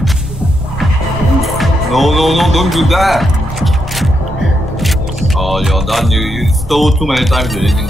No, no, no, don't do that. Oh, you're done. You, you stole too many times already. Jing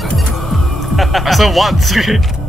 I saw once.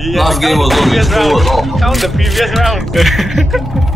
Yeah, Last game was only previous two round. Count the previous round.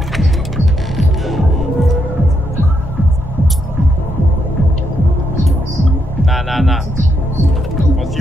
Ghana,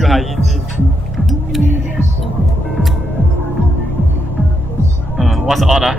Haiti. Uh, what's the order?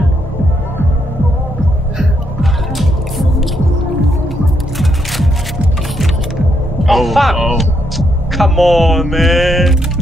oh, oh fuck! Oh. Come on, man.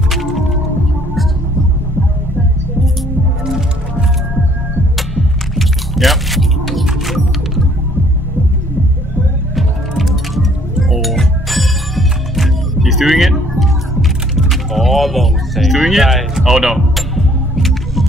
Oh no.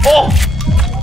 Oh!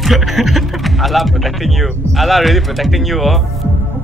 Allah protecting you. Allah really protecting you, oh.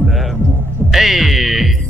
Damn. Hey.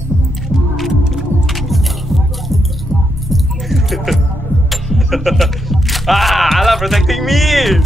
ah, Allah protecting me.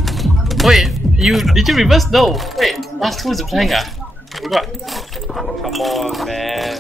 Wait, you did you reverse? No. Wait, last two is playing ah. Forgot. Come on, man.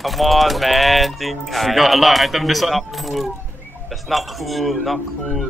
Come on, man. Kai. We got a lot of item this one. Not cool. That's not cool. Not cool.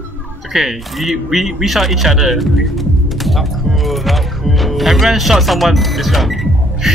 It's okay. We we we shot each other. Not cool. Not cool. Everyone shot someone this round.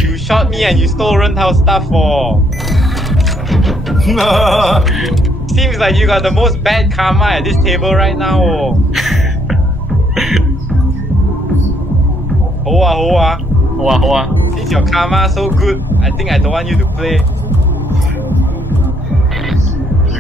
You shot me and you stole Rental stuff for. Seems like you got the most bad karma at this table right now. Oh. Hoa hoa. Hoa hoa. Since your karma so good, I think I don't want you to play.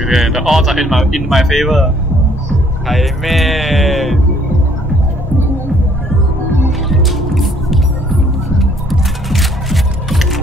Yeah, the odds are in my in my favor. Jaime.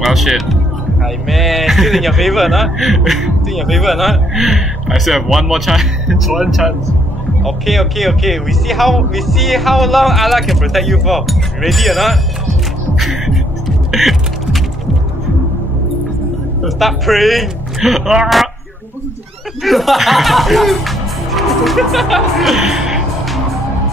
Well, shit. Jaime, still in your favor, no? Still in your favor, no? I still have one more chance. one chance. Okay, okay, okay. We see how we see how long Allah can protect you for. Ready or not? Start praying. Ah, so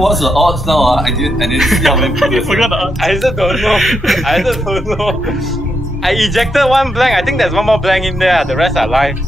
what's the odds now? Ah, I didn't, I didn't see how many people. you forgot the odds. I also don't know. I also don't know. I ejected one blank. I think there's one more blank in there. The rest are live.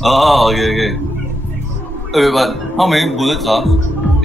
Oh, okay, okay. Okay, but how many bullets are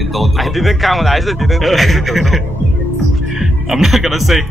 in total? I didn't count. I also didn't. I also don't know. I'm not gonna say.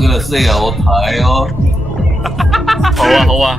Gonna say 啊，我睇咯。好啊，好啊。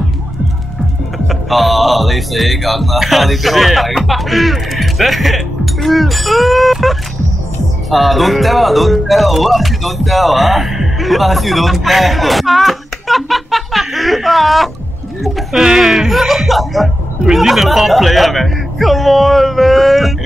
啊，你死緊啦！你俾我睇。啊，don't tell 啊，don't tell，我係 don't tell 啊，我係 don't tell。we need a fourth player, man. Come on, man.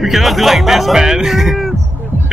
We cannot do like this, man.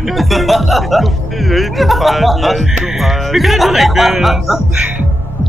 It's really too funny. It's too We funny. cannot do like this.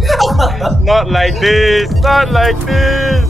Not like this. Not like this.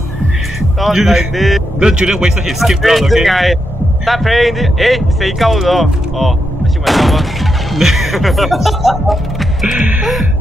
Not You- like this. The Julian wasted his skip round, Start praying okay? 先系 Start praying 先。诶，死鸠咗。哦，我先问鸠啊。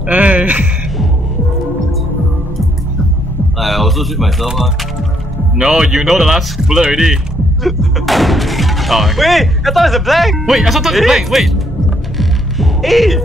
哎，哎呀，我出去 myself 啊。 no, you know the last bullet already. Oh, okay. Wait, I thought it was a blank. wait, I saw the a blank. Wait, Hey.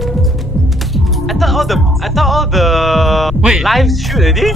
I thought all the I thought all the Wait. lives shoot already.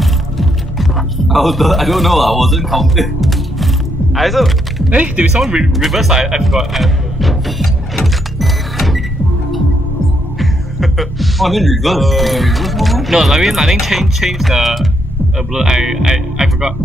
I was, I don't know. I wasn't counting. I also hey, did someone re- reverse? I, I forgot. I Oh, I mean reverse. Uh, reverse one? no, I mean I think change change the uh, bullet. I, I I forgot.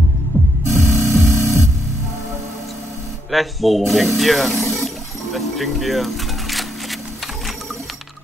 let's Whoa, whoa, whoa. drink beer. Let's drink beer.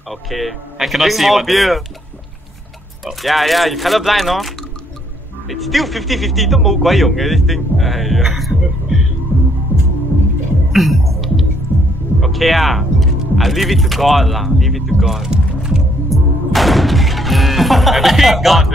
Okay. I cannot drink see more what. beer. Oh. Yeah, yeah, you colorblind, no? It's still 50-50 都冇鬼用嘅 this thing. 哎呀 okay ah, I leave it to God lah. Leave it to God. I think God.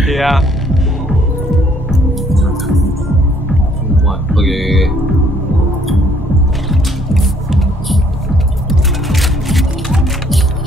okay ah. Okay.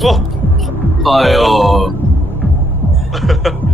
Oh, 哎呦，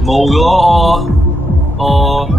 冇咗我我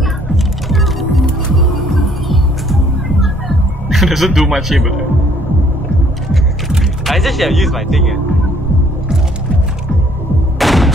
Doesn't do much here, but I just should have used my thing. Eh.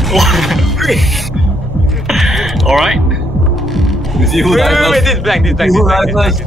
all right. you see who Wait, wait, died wait, first? this blank, this blank, this blank, this blank,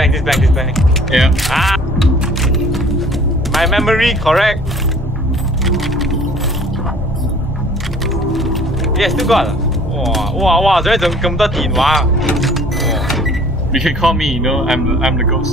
bank, this bank, this bank. Yeah. Ah! My memory correct. Yes, still got. Wow, wow, wow, there's a computer wow. You can call me, you know, I'm I'm the ghost.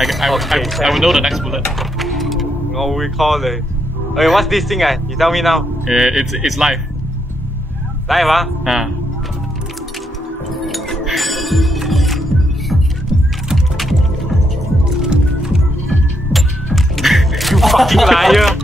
I, I, okay, I, I, I will know the next bullet. Oh, we call it. Okay, what's this thing? Eh? You tell me now. Yeah, it's it's live. Live, huh? Ah. fucking liar!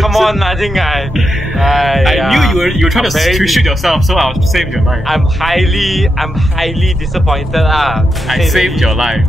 Come on, I think I. I, I knew you were you were trying I'm to, very, shoot yourself, so I saved your life. I'm highly, I'm highly disappointed. Ah, I saved your life.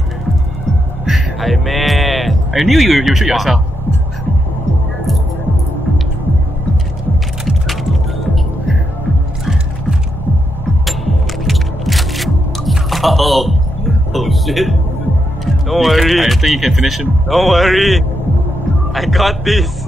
I man. I knew you you shoot yourself. Oh, oh shit. Don't you worry. Can, I think you can finish him. Don't worry. I got this.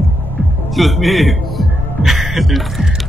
Shoot me.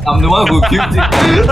I'm the one who killed it. Shoot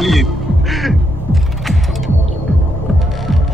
me.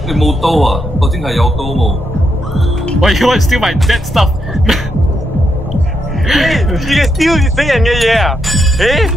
你冇刀啊？我真系有刀冇。 Why you want to steal my dead stuff? Hey, you can steal 死人嘅嘢啊？诶，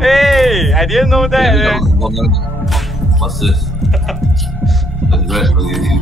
Hey, I didn't know that. 咧。我们 What's this? That's red. Okay.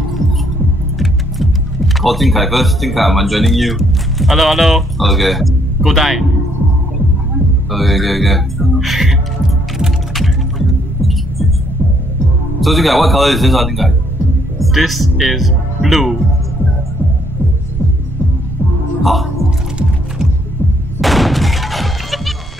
Call Jin Kai first. Jin Kai, I'm joining you. Hello, hello. Okay. Go die. Okay, okay, okay. so Jing Kai, what color is this one, Jing Kai? This is blue. Huh?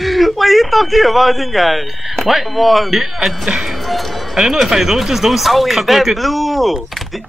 What are you talking about, Jing Kai? What? Come on. Yeah, I, I don't know if I don't just don't How is that calculate- blue? It-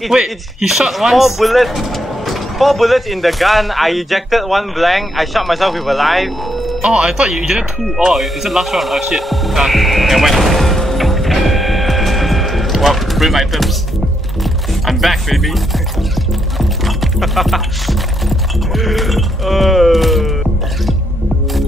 it- Wait, it's- he shot it's once. Four bullets. Four bullets in the gun. I ejected one blank. I shot myself with a live. Oh, I thought you did two. Oh, is it last round? Oh shit. Ah, never mind. Well, bring items. I'm back, baby. Uh,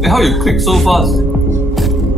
how you click so fast?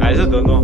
I just don't know.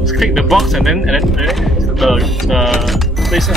Just click the box and then and then, and then the the place.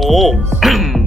Oh.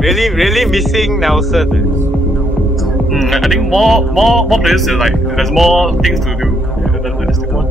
Really, really missing Nelson. Mm, I think more more more players are like there's more things to do. Yeah, that- that's the one.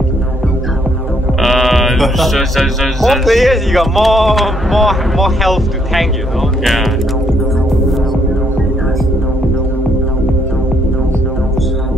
Uh, just, just, just, More players, you got more, more, more health to tank. You know. Yeah.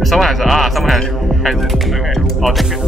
Someone has ah, someone has has it. Okay, I'll take it.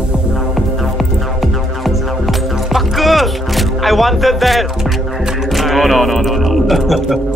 Fucker! I wanted that. No, no, no, no, no.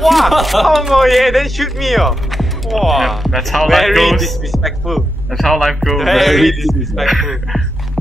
Wow! oh no, yeah, then shoot me, oh. Wow. Yeah, that's how life Very goes. disrespectful. That's how life goes. Very disrespectful.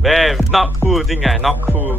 Damn, not cool, thing, I not cool.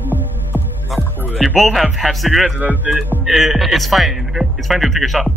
Not cool. eh. You both have have cigarettes. uh, It, it, it's fine. It's fine to take a shot.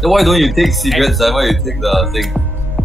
Then why don't you take cigarettes? and why you take the thing?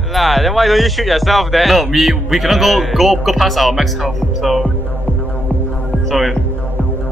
Lah, then why don't you shoot yourself then? No, we we cannot go go go past our max health. So so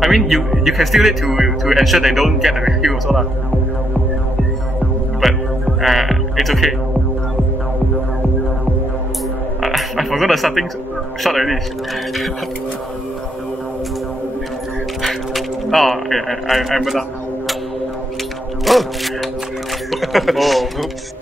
I mean you you can steal it to to ensure they don't get the kill also lah. But uh, it's okay. Uh, I forgot the starting shot already. oh, okay, I I I'm done. Oh. Oops.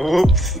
Oops.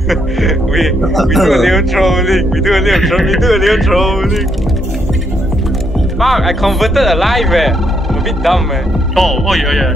we we do a little trolling. We do a little troll. We do a little trolling. Fuck! I converted a live. Eh. I'm a bit dumb, man. Oh, oh yeah, yeah.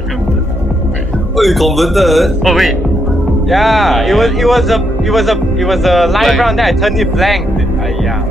Wait. Oh, you converted? Oh wait, Yeah, it was it was a it was a it was a live Blank. round. Then I turned it blank. Uh, yeah.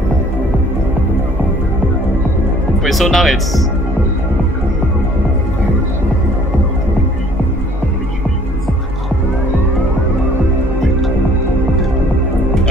wait. So now it's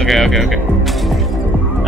okay, okay, okay,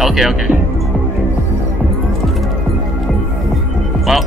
okay, okay. Well,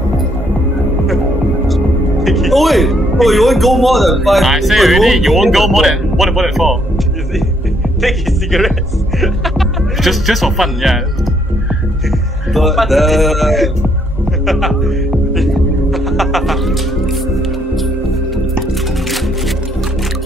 Oh wait! Oh, you won't go more than five. I say oh, already, you won't go more than more than more than four. You take his cigarettes. Just just for fun, yeah. God damn.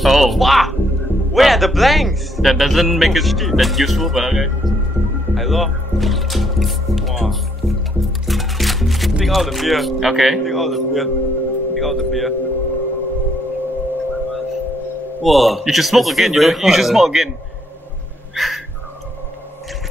Oh, wow! Where are the blanks? that doesn't make it that useful, but okay. Hello. Wow. Take out the beer. Okay. Take out the beer. Take out the beer. Whoa. You should smoke again. You very know, you should smoke again.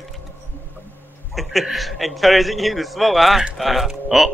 Encouraging him to smoke, huh? Uh, Oh,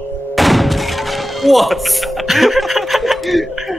What?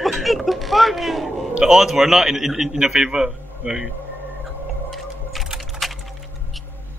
what the fuck? The odds were not in in, in in your favor. Okay.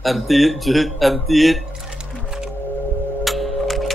Empty it, dude. Empty it.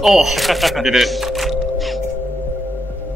Oh, did it.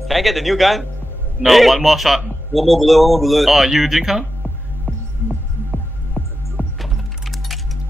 Can I get the new gun? No, Eh? one more shot. One more bullet, one more bullet. Oh, you didn't come?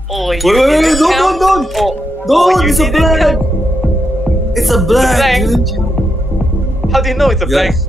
Oh, wait, wait, wait, don't, don't, don't! Oh, Don't, oh, it's a didn't blank! It's a blank! blank. How do you know it's a blank? Yes.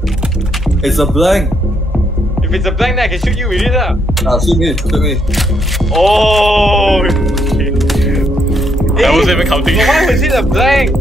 It's a blank. If it's a blank, then I can shoot you with it, lah. Ah, shoot me, shoot me. Oh. I wasn't even counting. But why was it a blank?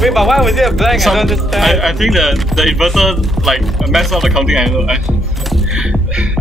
Wait, but why was it a blank? I Some- don't understand. I, I think the the inverter like messed up the counting. I know. I,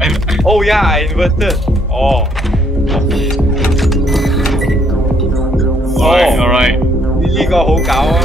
I, Oh yeah, I inverted. Oh. Okay. alright, alright. 呢个好搞啊！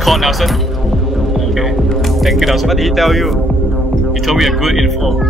called Nelson? Okay. Thank you, Nelson. What did he tell you? He told me a good info.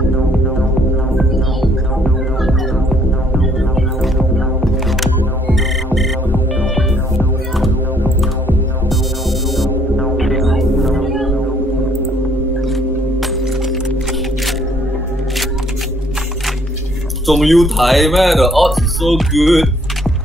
Zhong Yu Thai man, the odds is so good.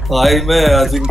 Thai man, I think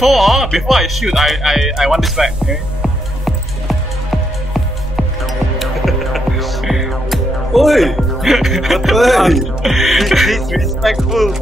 before uh, before I shoot, I, I, I want this back. Okay? Oi! Oi! Disrespectful.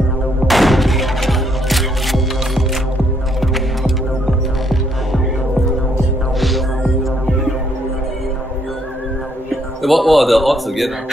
What, what are the odds again?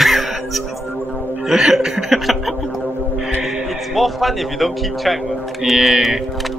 It's more fun if you don't keep track. man. yeah.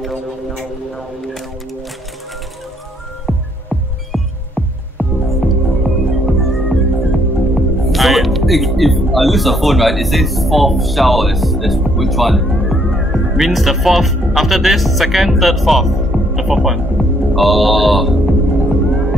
If, if I lose the phone, right, it says fourth shell is, is which one? means the fourth. After this, second, third, fourth. The fourth one. Uh,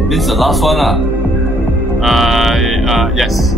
means the last one ah. Uh, uh yes.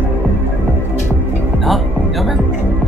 Huh? Yeah, man.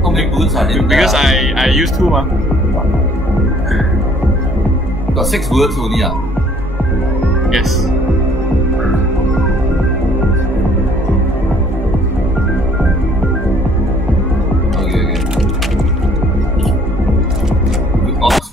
How many bullets are in there? Because I, I used two, ma. got six bullets only ah. Yes.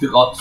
Good odds.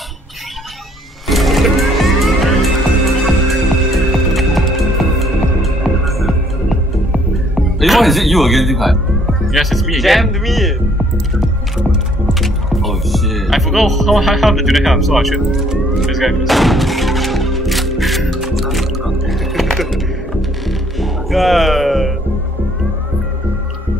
Hey, why is it you again, Jingkai? Yes, it's me again. Jammed me. Oh shit. I forgot how, how, how to do the helm, so I should. This guy first. Uh,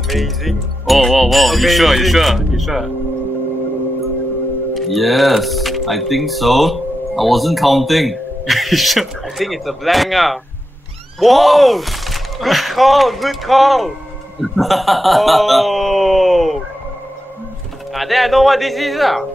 amazing. Whoa, whoa, whoa. You sure? You sure? You sure? Yes, I think so. I wasn't counting. I think it's a blank. Ah. Whoa! Good call. Good call. Oh. ah, then I know what this is. Ah.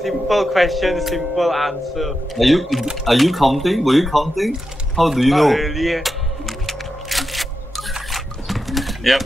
Simple question, simple answer. Are you are you counting? Were you counting? How do you Not know? really. eh. Yep.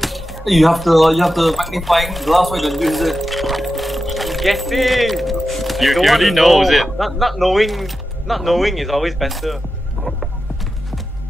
You have the you have the magnifying glass. Why don't you use it? I'm guessing. You, Don't you want already to know, is know. it? Not not knowing, not knowing is always better.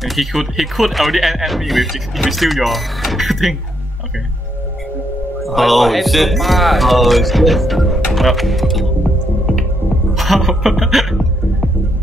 And he could he could already end, end me with if it's still your thing. Okay. Oh end so shit! fast? Oh shit! Well. Wow.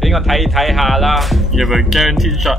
俾我睇睇下啦。 you have a guaranteed shot.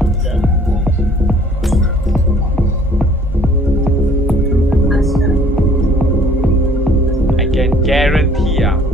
I can guarantee ah.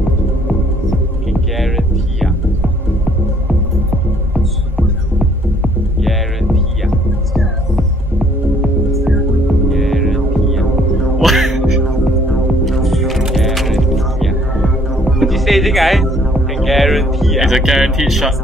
A guaranteed shot.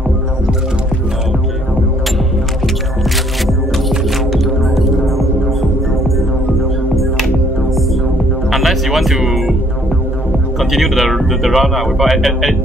Unless you want to continue the the, the round uh, without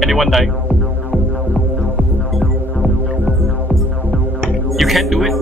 anyone dying. You can do it.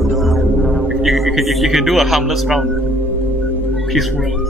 You, you, can, you can do a harmless round. Peaceful round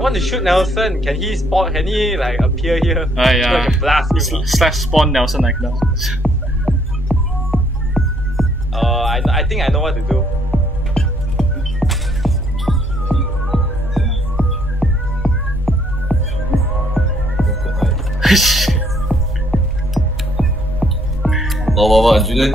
want to shoot Nelson. Can he spawn? Can he like appear here? Uh, yeah. So blast him. Slash spawn Nelson like that. uh, I, I think I know what to do. Wah wah wah, Julian.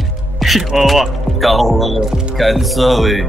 Wah wah. Kau lah, cancer weh.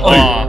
Oh.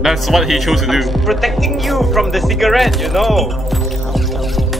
Wow. That's what he chose to do. Protecting you from the cigarette, you know.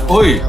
喂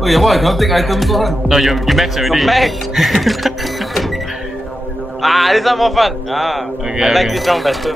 喂，why I cannot take items one? No, you, you max already. Come back. ah, this one more fun. Ah, Okay, I like this round better.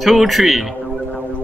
Two, three.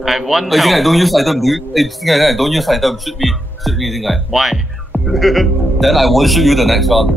I have one I think I don't use item. Do you? I think I don't use item. Shoot me. Shoot me, think I. Why? Then I won't shoot you the next round.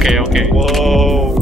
Okay, okay. Whoa,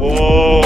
Whoa!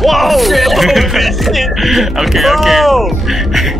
Whoa! Holy shit! okay, okay.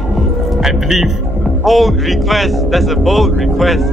I believe. Bold request. That's a bold request.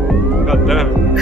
God damn.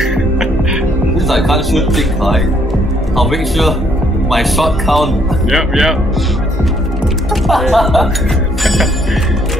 Since I can't shoot big high, I'll make sure my shot count. Yep, yep.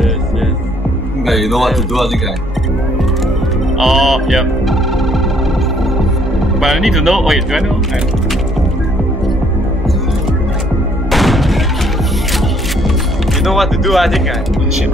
Yes, yes. okay, you know what to do, I think I. Oh, yep. But I need to know. Wait, do I know? I, know what to do, I think I. oh, uh, shit.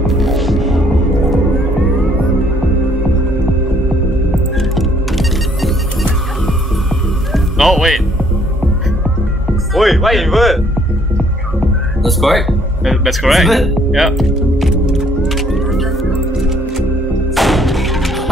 Oh wait, Oi, why invert? That's correct. That's correct. Is it? Yeah.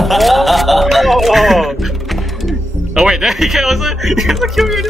Oh! Oh wait, he can also he can also kill me.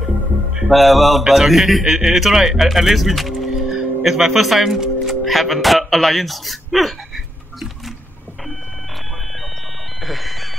Uh, well, it's okay. It, it's alright. At, at least we. It's my first time have an uh, alliance.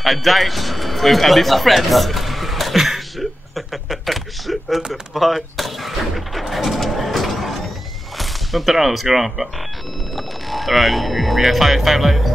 I died with at least friends. what the fuck? Don't turn around, let's go around. Alright, we have five five lives. Oh,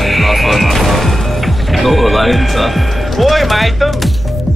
yeah, last one, last one. No alliance, huh? Boy, my item!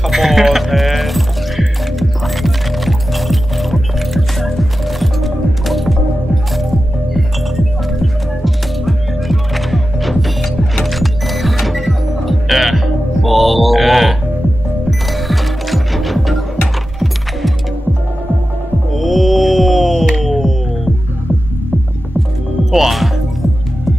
Come on, man.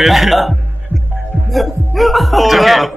Wait a minute. Hold okay. up.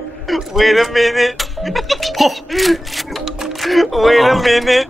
Wait a minute. Oh, Wait a Uh-oh. minute.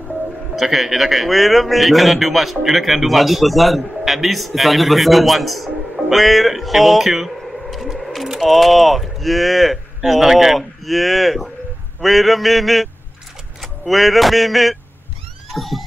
it's okay. It's okay. Wait a minute. You cannot do much. You cannot do much. Hundred percent. At least It's uh, you can 100%. do once. Wait. It Oh, won't kill. oh, yeah. It's not oh, again. yeah. Wait a minute. Wait a minute.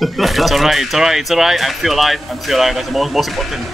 It's alright. It's alright. It's alright. I'm still alive. I'm still alive. That's the most most important.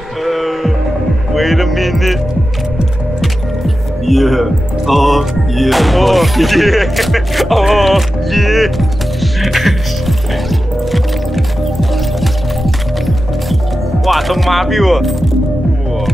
Uh, wait a minute. Yeah. Oh, yeah. Oh, shit. yeah. Oh, yeah. Wow, 中马币哦。哇。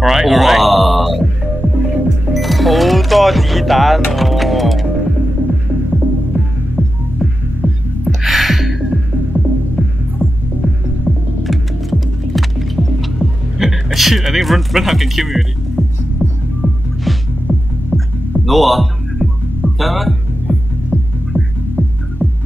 Alright. Alright. 哇，好多子弹哦！ shit, I think Ren Renhard can kill me already. No ah. Can I?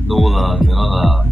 No lah, cannot lah.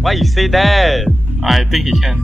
Why you say that? I think he can.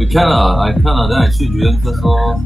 You can lah, I can lah, then I shoot Julian first lor.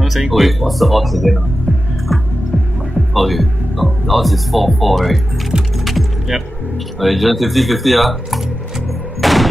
I'm saying oh, Wait, what's the odds again ah? Okay, no, the odds is 4-4 right? Yep. Okay, Julian 50 50 ah.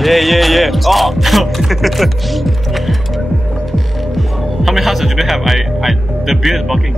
Yeah, yeah, yeah. Oh, How many hearts do they have? I, I, the beard is blocking.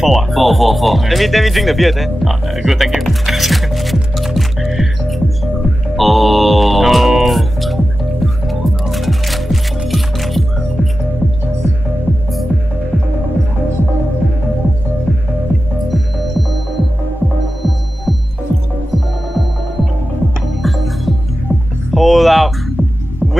Four. ah? 4 4 4. let me let me drink the beer then. Ah, good, thank you. Oh.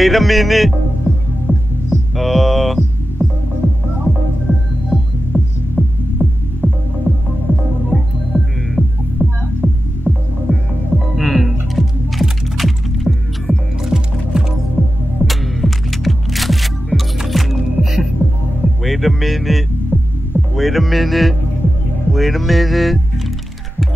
Wait a minute.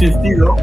50 50 though?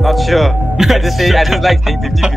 Not sure. I just say I just like saying 50 50.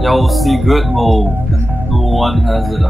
Yo, secret mode. And no one has it.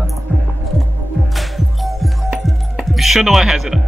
You sure no one has it?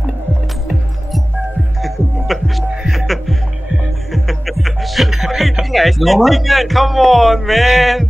What do you think I No think Come on, man.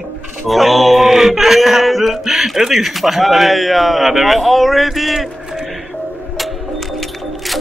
oh, man. Everything is fine. I, Ah, uh, damn it. already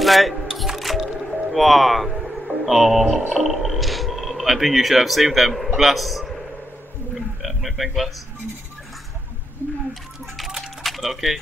like wow. Oh, I think you should have saved that glass. Yeah, my friend glass. But okay.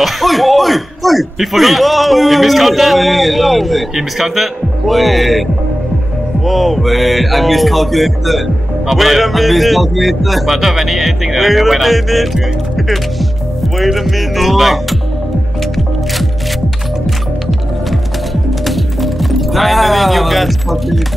Oh, Oi, oi, oi. he forgot. Whoa! He miscounted. Wait, wait, wait. He miscounted. Wait, Whoa. wait, I miscalculated. Oh, Wait but, a I minute. miscalculated. but don't have any anything that, Wait that a went up. minute. Wait a minute. Oh. Like, Finally, you Damn, guys- miscalculated.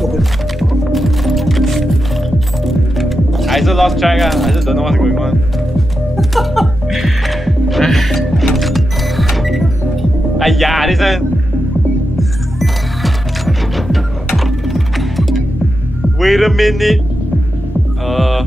I just lost track. ah. I just don't know what's going on. Ah, yeah, this one. Wait a minute. Uh,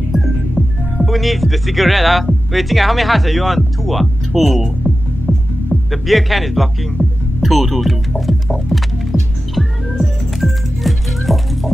who needs the cigarette? Ah, wait, Jing, how many hearts are you on? Two. Ah, two, the beer can is blocking. two, two, two.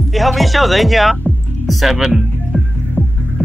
Hey, how many shells are in here? ah? Seven.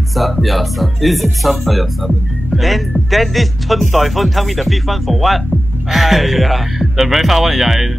Sub, yeah, sub. Is it sub? Oh, yeah, seven. Then, then this Chun Doi phone tell me the fifth one for what? Ah, yeah. The very far one, yeah, it,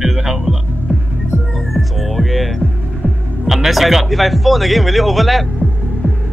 it doesn't help a lot. Okay. Unless If you I, got, if I phone again, will it overlap?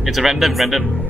it's a random, random.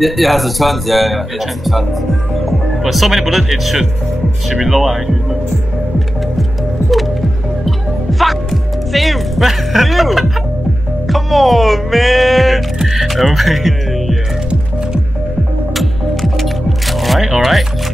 It, it has a chance, yeah, yeah, it has a chance. But so many bullets, it should should be low. ah, Fuck! Same! Same! Come on, man! actually. Hey, alright, alright.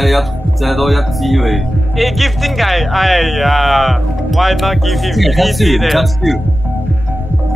一借多一支喂， Hey, give Think I. 哎呀，Why not give him 即系 can't easy steal can't then? steal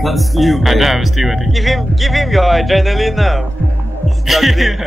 can't steal I don't man. have steel, I think. Give him, give him your adrenaline now. He's struggling.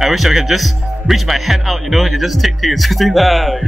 I wish I could just reach my hand out, you know, you just take things. Yeah.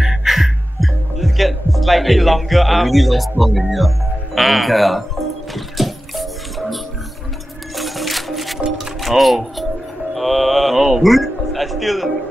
Just get slightly longer I arms. really lost strong in here. Ah. Okay ah. oh, I still,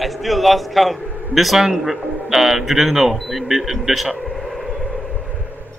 I still lost count. This one, uh, didn't know. The, the, the shot.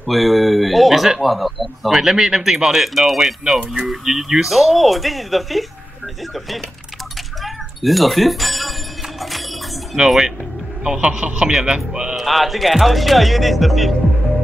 Wait wait wait wait. Oh. Is it- What the no. Wait, let me let me think about it. No, wait, no. You you, you use. No, this is the fifth. Is this the fifth? Is this a fifth? No, wait. How how how, how many are left? Uh, Ah, Jing, how sure are you this is the fifth?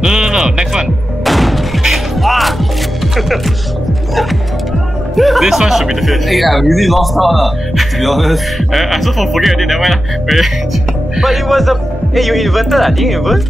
no no no. Next one. Ah! This one should be the fifth. Hey, I really lost count ah, to be honest. I, I so for forget already. Never mind. lah. But it was a, Hey, you inverted ah? Did you invert?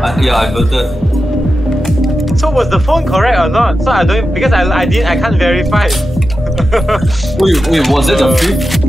I, yeah, I inverted. So was the phone correct or not? So I don't because I I did I can't verify. Wait, wait, was it the fifth?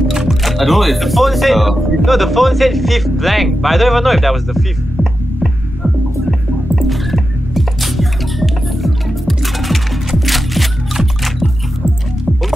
I, I don't know if the phone said uh, no. The phone said fifth blank, but I don't even know if that was the fifth.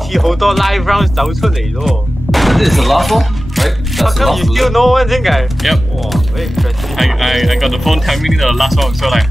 似好多 live rounds 走出嚟咯。 this is the last one, right? How That's the come you last still one. know one 真系？ Yep. 哇，very impressive. I, I, I got the phone timing the last one, so like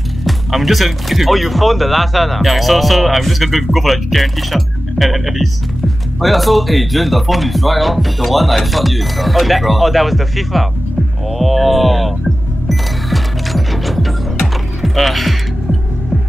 I'm just gonna Oh, you phoned the last one ah? yeah. So so Oh. I'm just gonna go, go for the guarantee shot at, at, at least. Oh yeah, so hey, Jun, the phone is right on. The one I shot you is the Oh, fifth that round. oh that was the fifth round. Oh, Uh,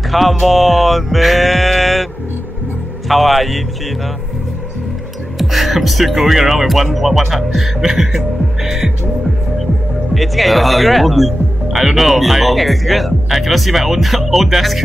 come on, man. 抽下烟先啦。 I'm still going around with one one one hand. 你真系有 Uh, cigarette it won't 啊 be- I don't know. Yeah, I, 真系有 cigarette 啊 I cannot see my own own desk.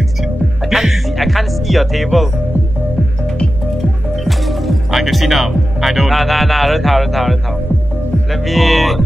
I can't see I can't see your table. I can see now. I don't. 嗱嗱嗱，人头人头人头。Let me 哦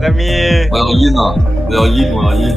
let me 我有烟啊，我有烟，我有烟。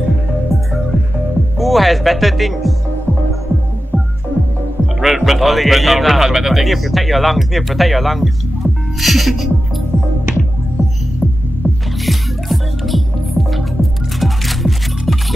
who has better things？ Protect your lungs, need protect your lungs.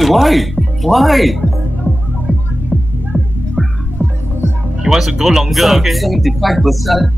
Why? Why? He wants to go longer, okay? 75%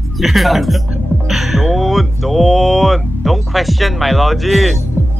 Don't, don't, don't question my logic.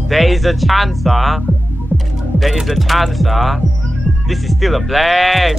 There is a chance, ah. There is a chance, ah. This is still a blank.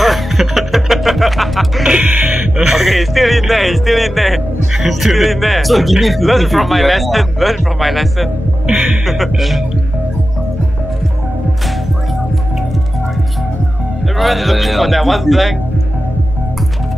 okay, he's still in there. He's still in there. He's still in there. So give me Learn from my 50-50 right now. lesson. Learn from my lesson. Everyone's oh, yeah, looking yeah, for that one blank.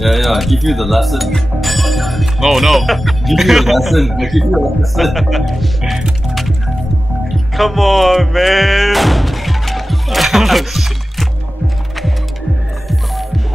Yeah, yeah. I give you the lesson. Oh no. Give you the lesson. I give you the lesson. Come on, man.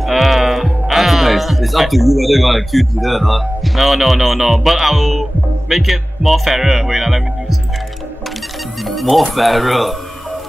Uh, uh, it's up to you whether you want to kill Judah or not. No, no, no, no. But I will make it more fairer. Wait, now let me do something. More fairer.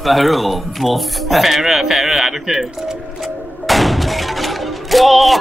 Fairer or more fair? Fairer, fairer. I don't care. Whoa!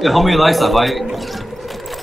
Hey, how many lives have I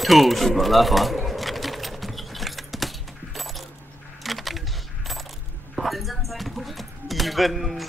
Two, two. got left? Huh? Even,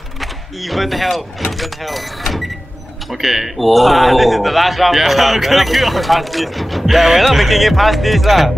even health, even health. Okay. Whoa. Ah, this is the last round. Yeah. I'm We're gonna not making kill. it past this. Yeah, we're not making it past this, lah.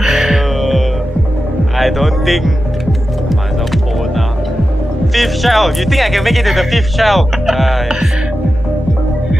Uh, I don't think. Might as well phone now. Fifth shell. You think I can make it to the fifth shell? Aye.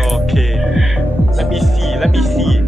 Okay. Let me see. Let me see.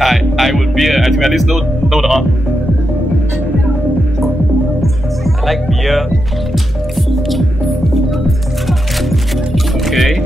I I would be a, I think at least know know the like beer. Okay.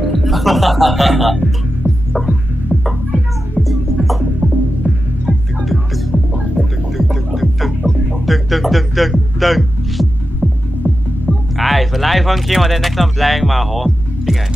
Alright, for live one mà đây next one mà my home. này.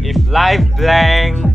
if live blank. Oh.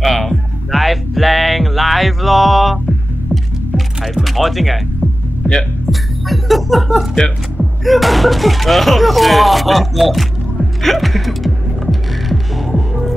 Ờ. live blank, live 咯，系唔可真嘅？ yeah. yep. Oh shit.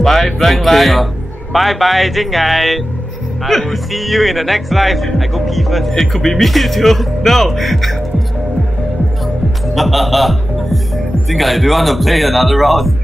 Bye, blank Okay, line. uh, Bye bye 真系，I will see you in the next life. I go pee first. It could be me too. No. think I do want to play another round.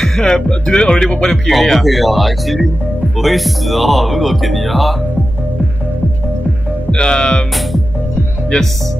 Uh, do they already want to pee 哦，already? 不可以哦，actually 我会死哦，如果给你的话。ah? Um, yes.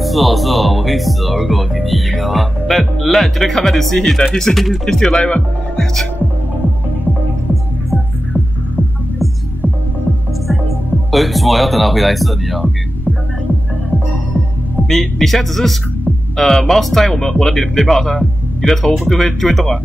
是哦是哦，我会死哦，如果我给你赢的话。Let let didn't come back to see that he's he's still alive. ah. 呃，什么要等他回来射你啊？OK。你你现在只是呃 mouse 在我们我的脸脸巴上，你的头就会就会动啊。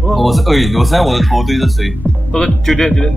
我是哎，我现在我的头对着谁？都是 Julian Julian。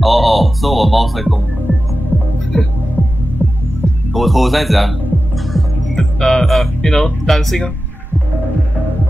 哦哦，是我猫在动。我头现在怎样？uh, uh, you know, dancing 啊，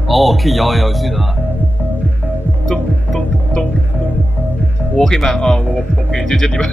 哦，可以摇来摇去的啊。咚咚咚咚，我可以吗？啊，我我我可以，就就你吧。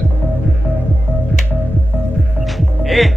诶，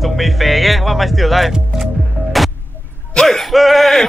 仲未肥嘅，Why am I still alive？Hey,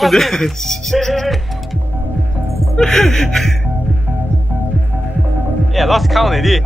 yeah, lost count already.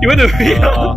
You went to pee? Uh,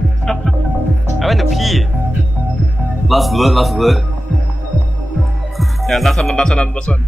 I went to pee. Last bullet, last bullet. Yeah, last one, last one, last one.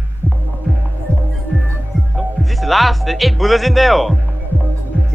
This last, there's eight bullets in there. Oh.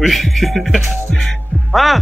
huh?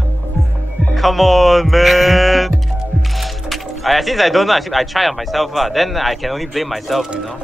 Come on, man. I, since I don't know, I, think I try on myself. Uh, then I can only blame myself, you know.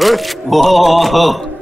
Uh, 哇！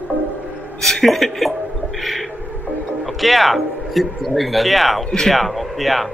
okay 啊 keep going ，okay 紧。啊，okay 啊，okay 啊，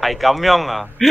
系咁样啊。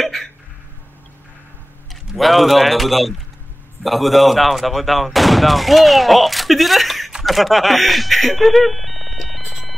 Well Double down, then, double down. Double down. down, double down, double down. Whoa! Oh. He did it!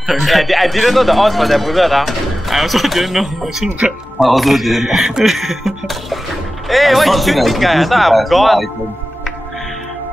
Yeah, I, I didn't know the odds for that bullet, ah. I also didn't know. I also didn't. Hey, why you shoot this guy? I thought I'm gone.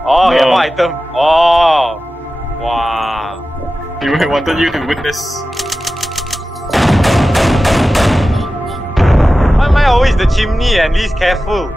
Oh, yeah, more item. Oh, wow. he wanted you to witness. Why am I always the chimney and least careful?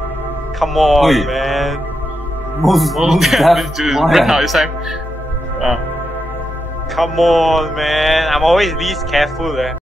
Come on, Oi. man. Most, Well, most death. to Why? bring out this time. Uh, Come on, man. I'm always least careful, eh.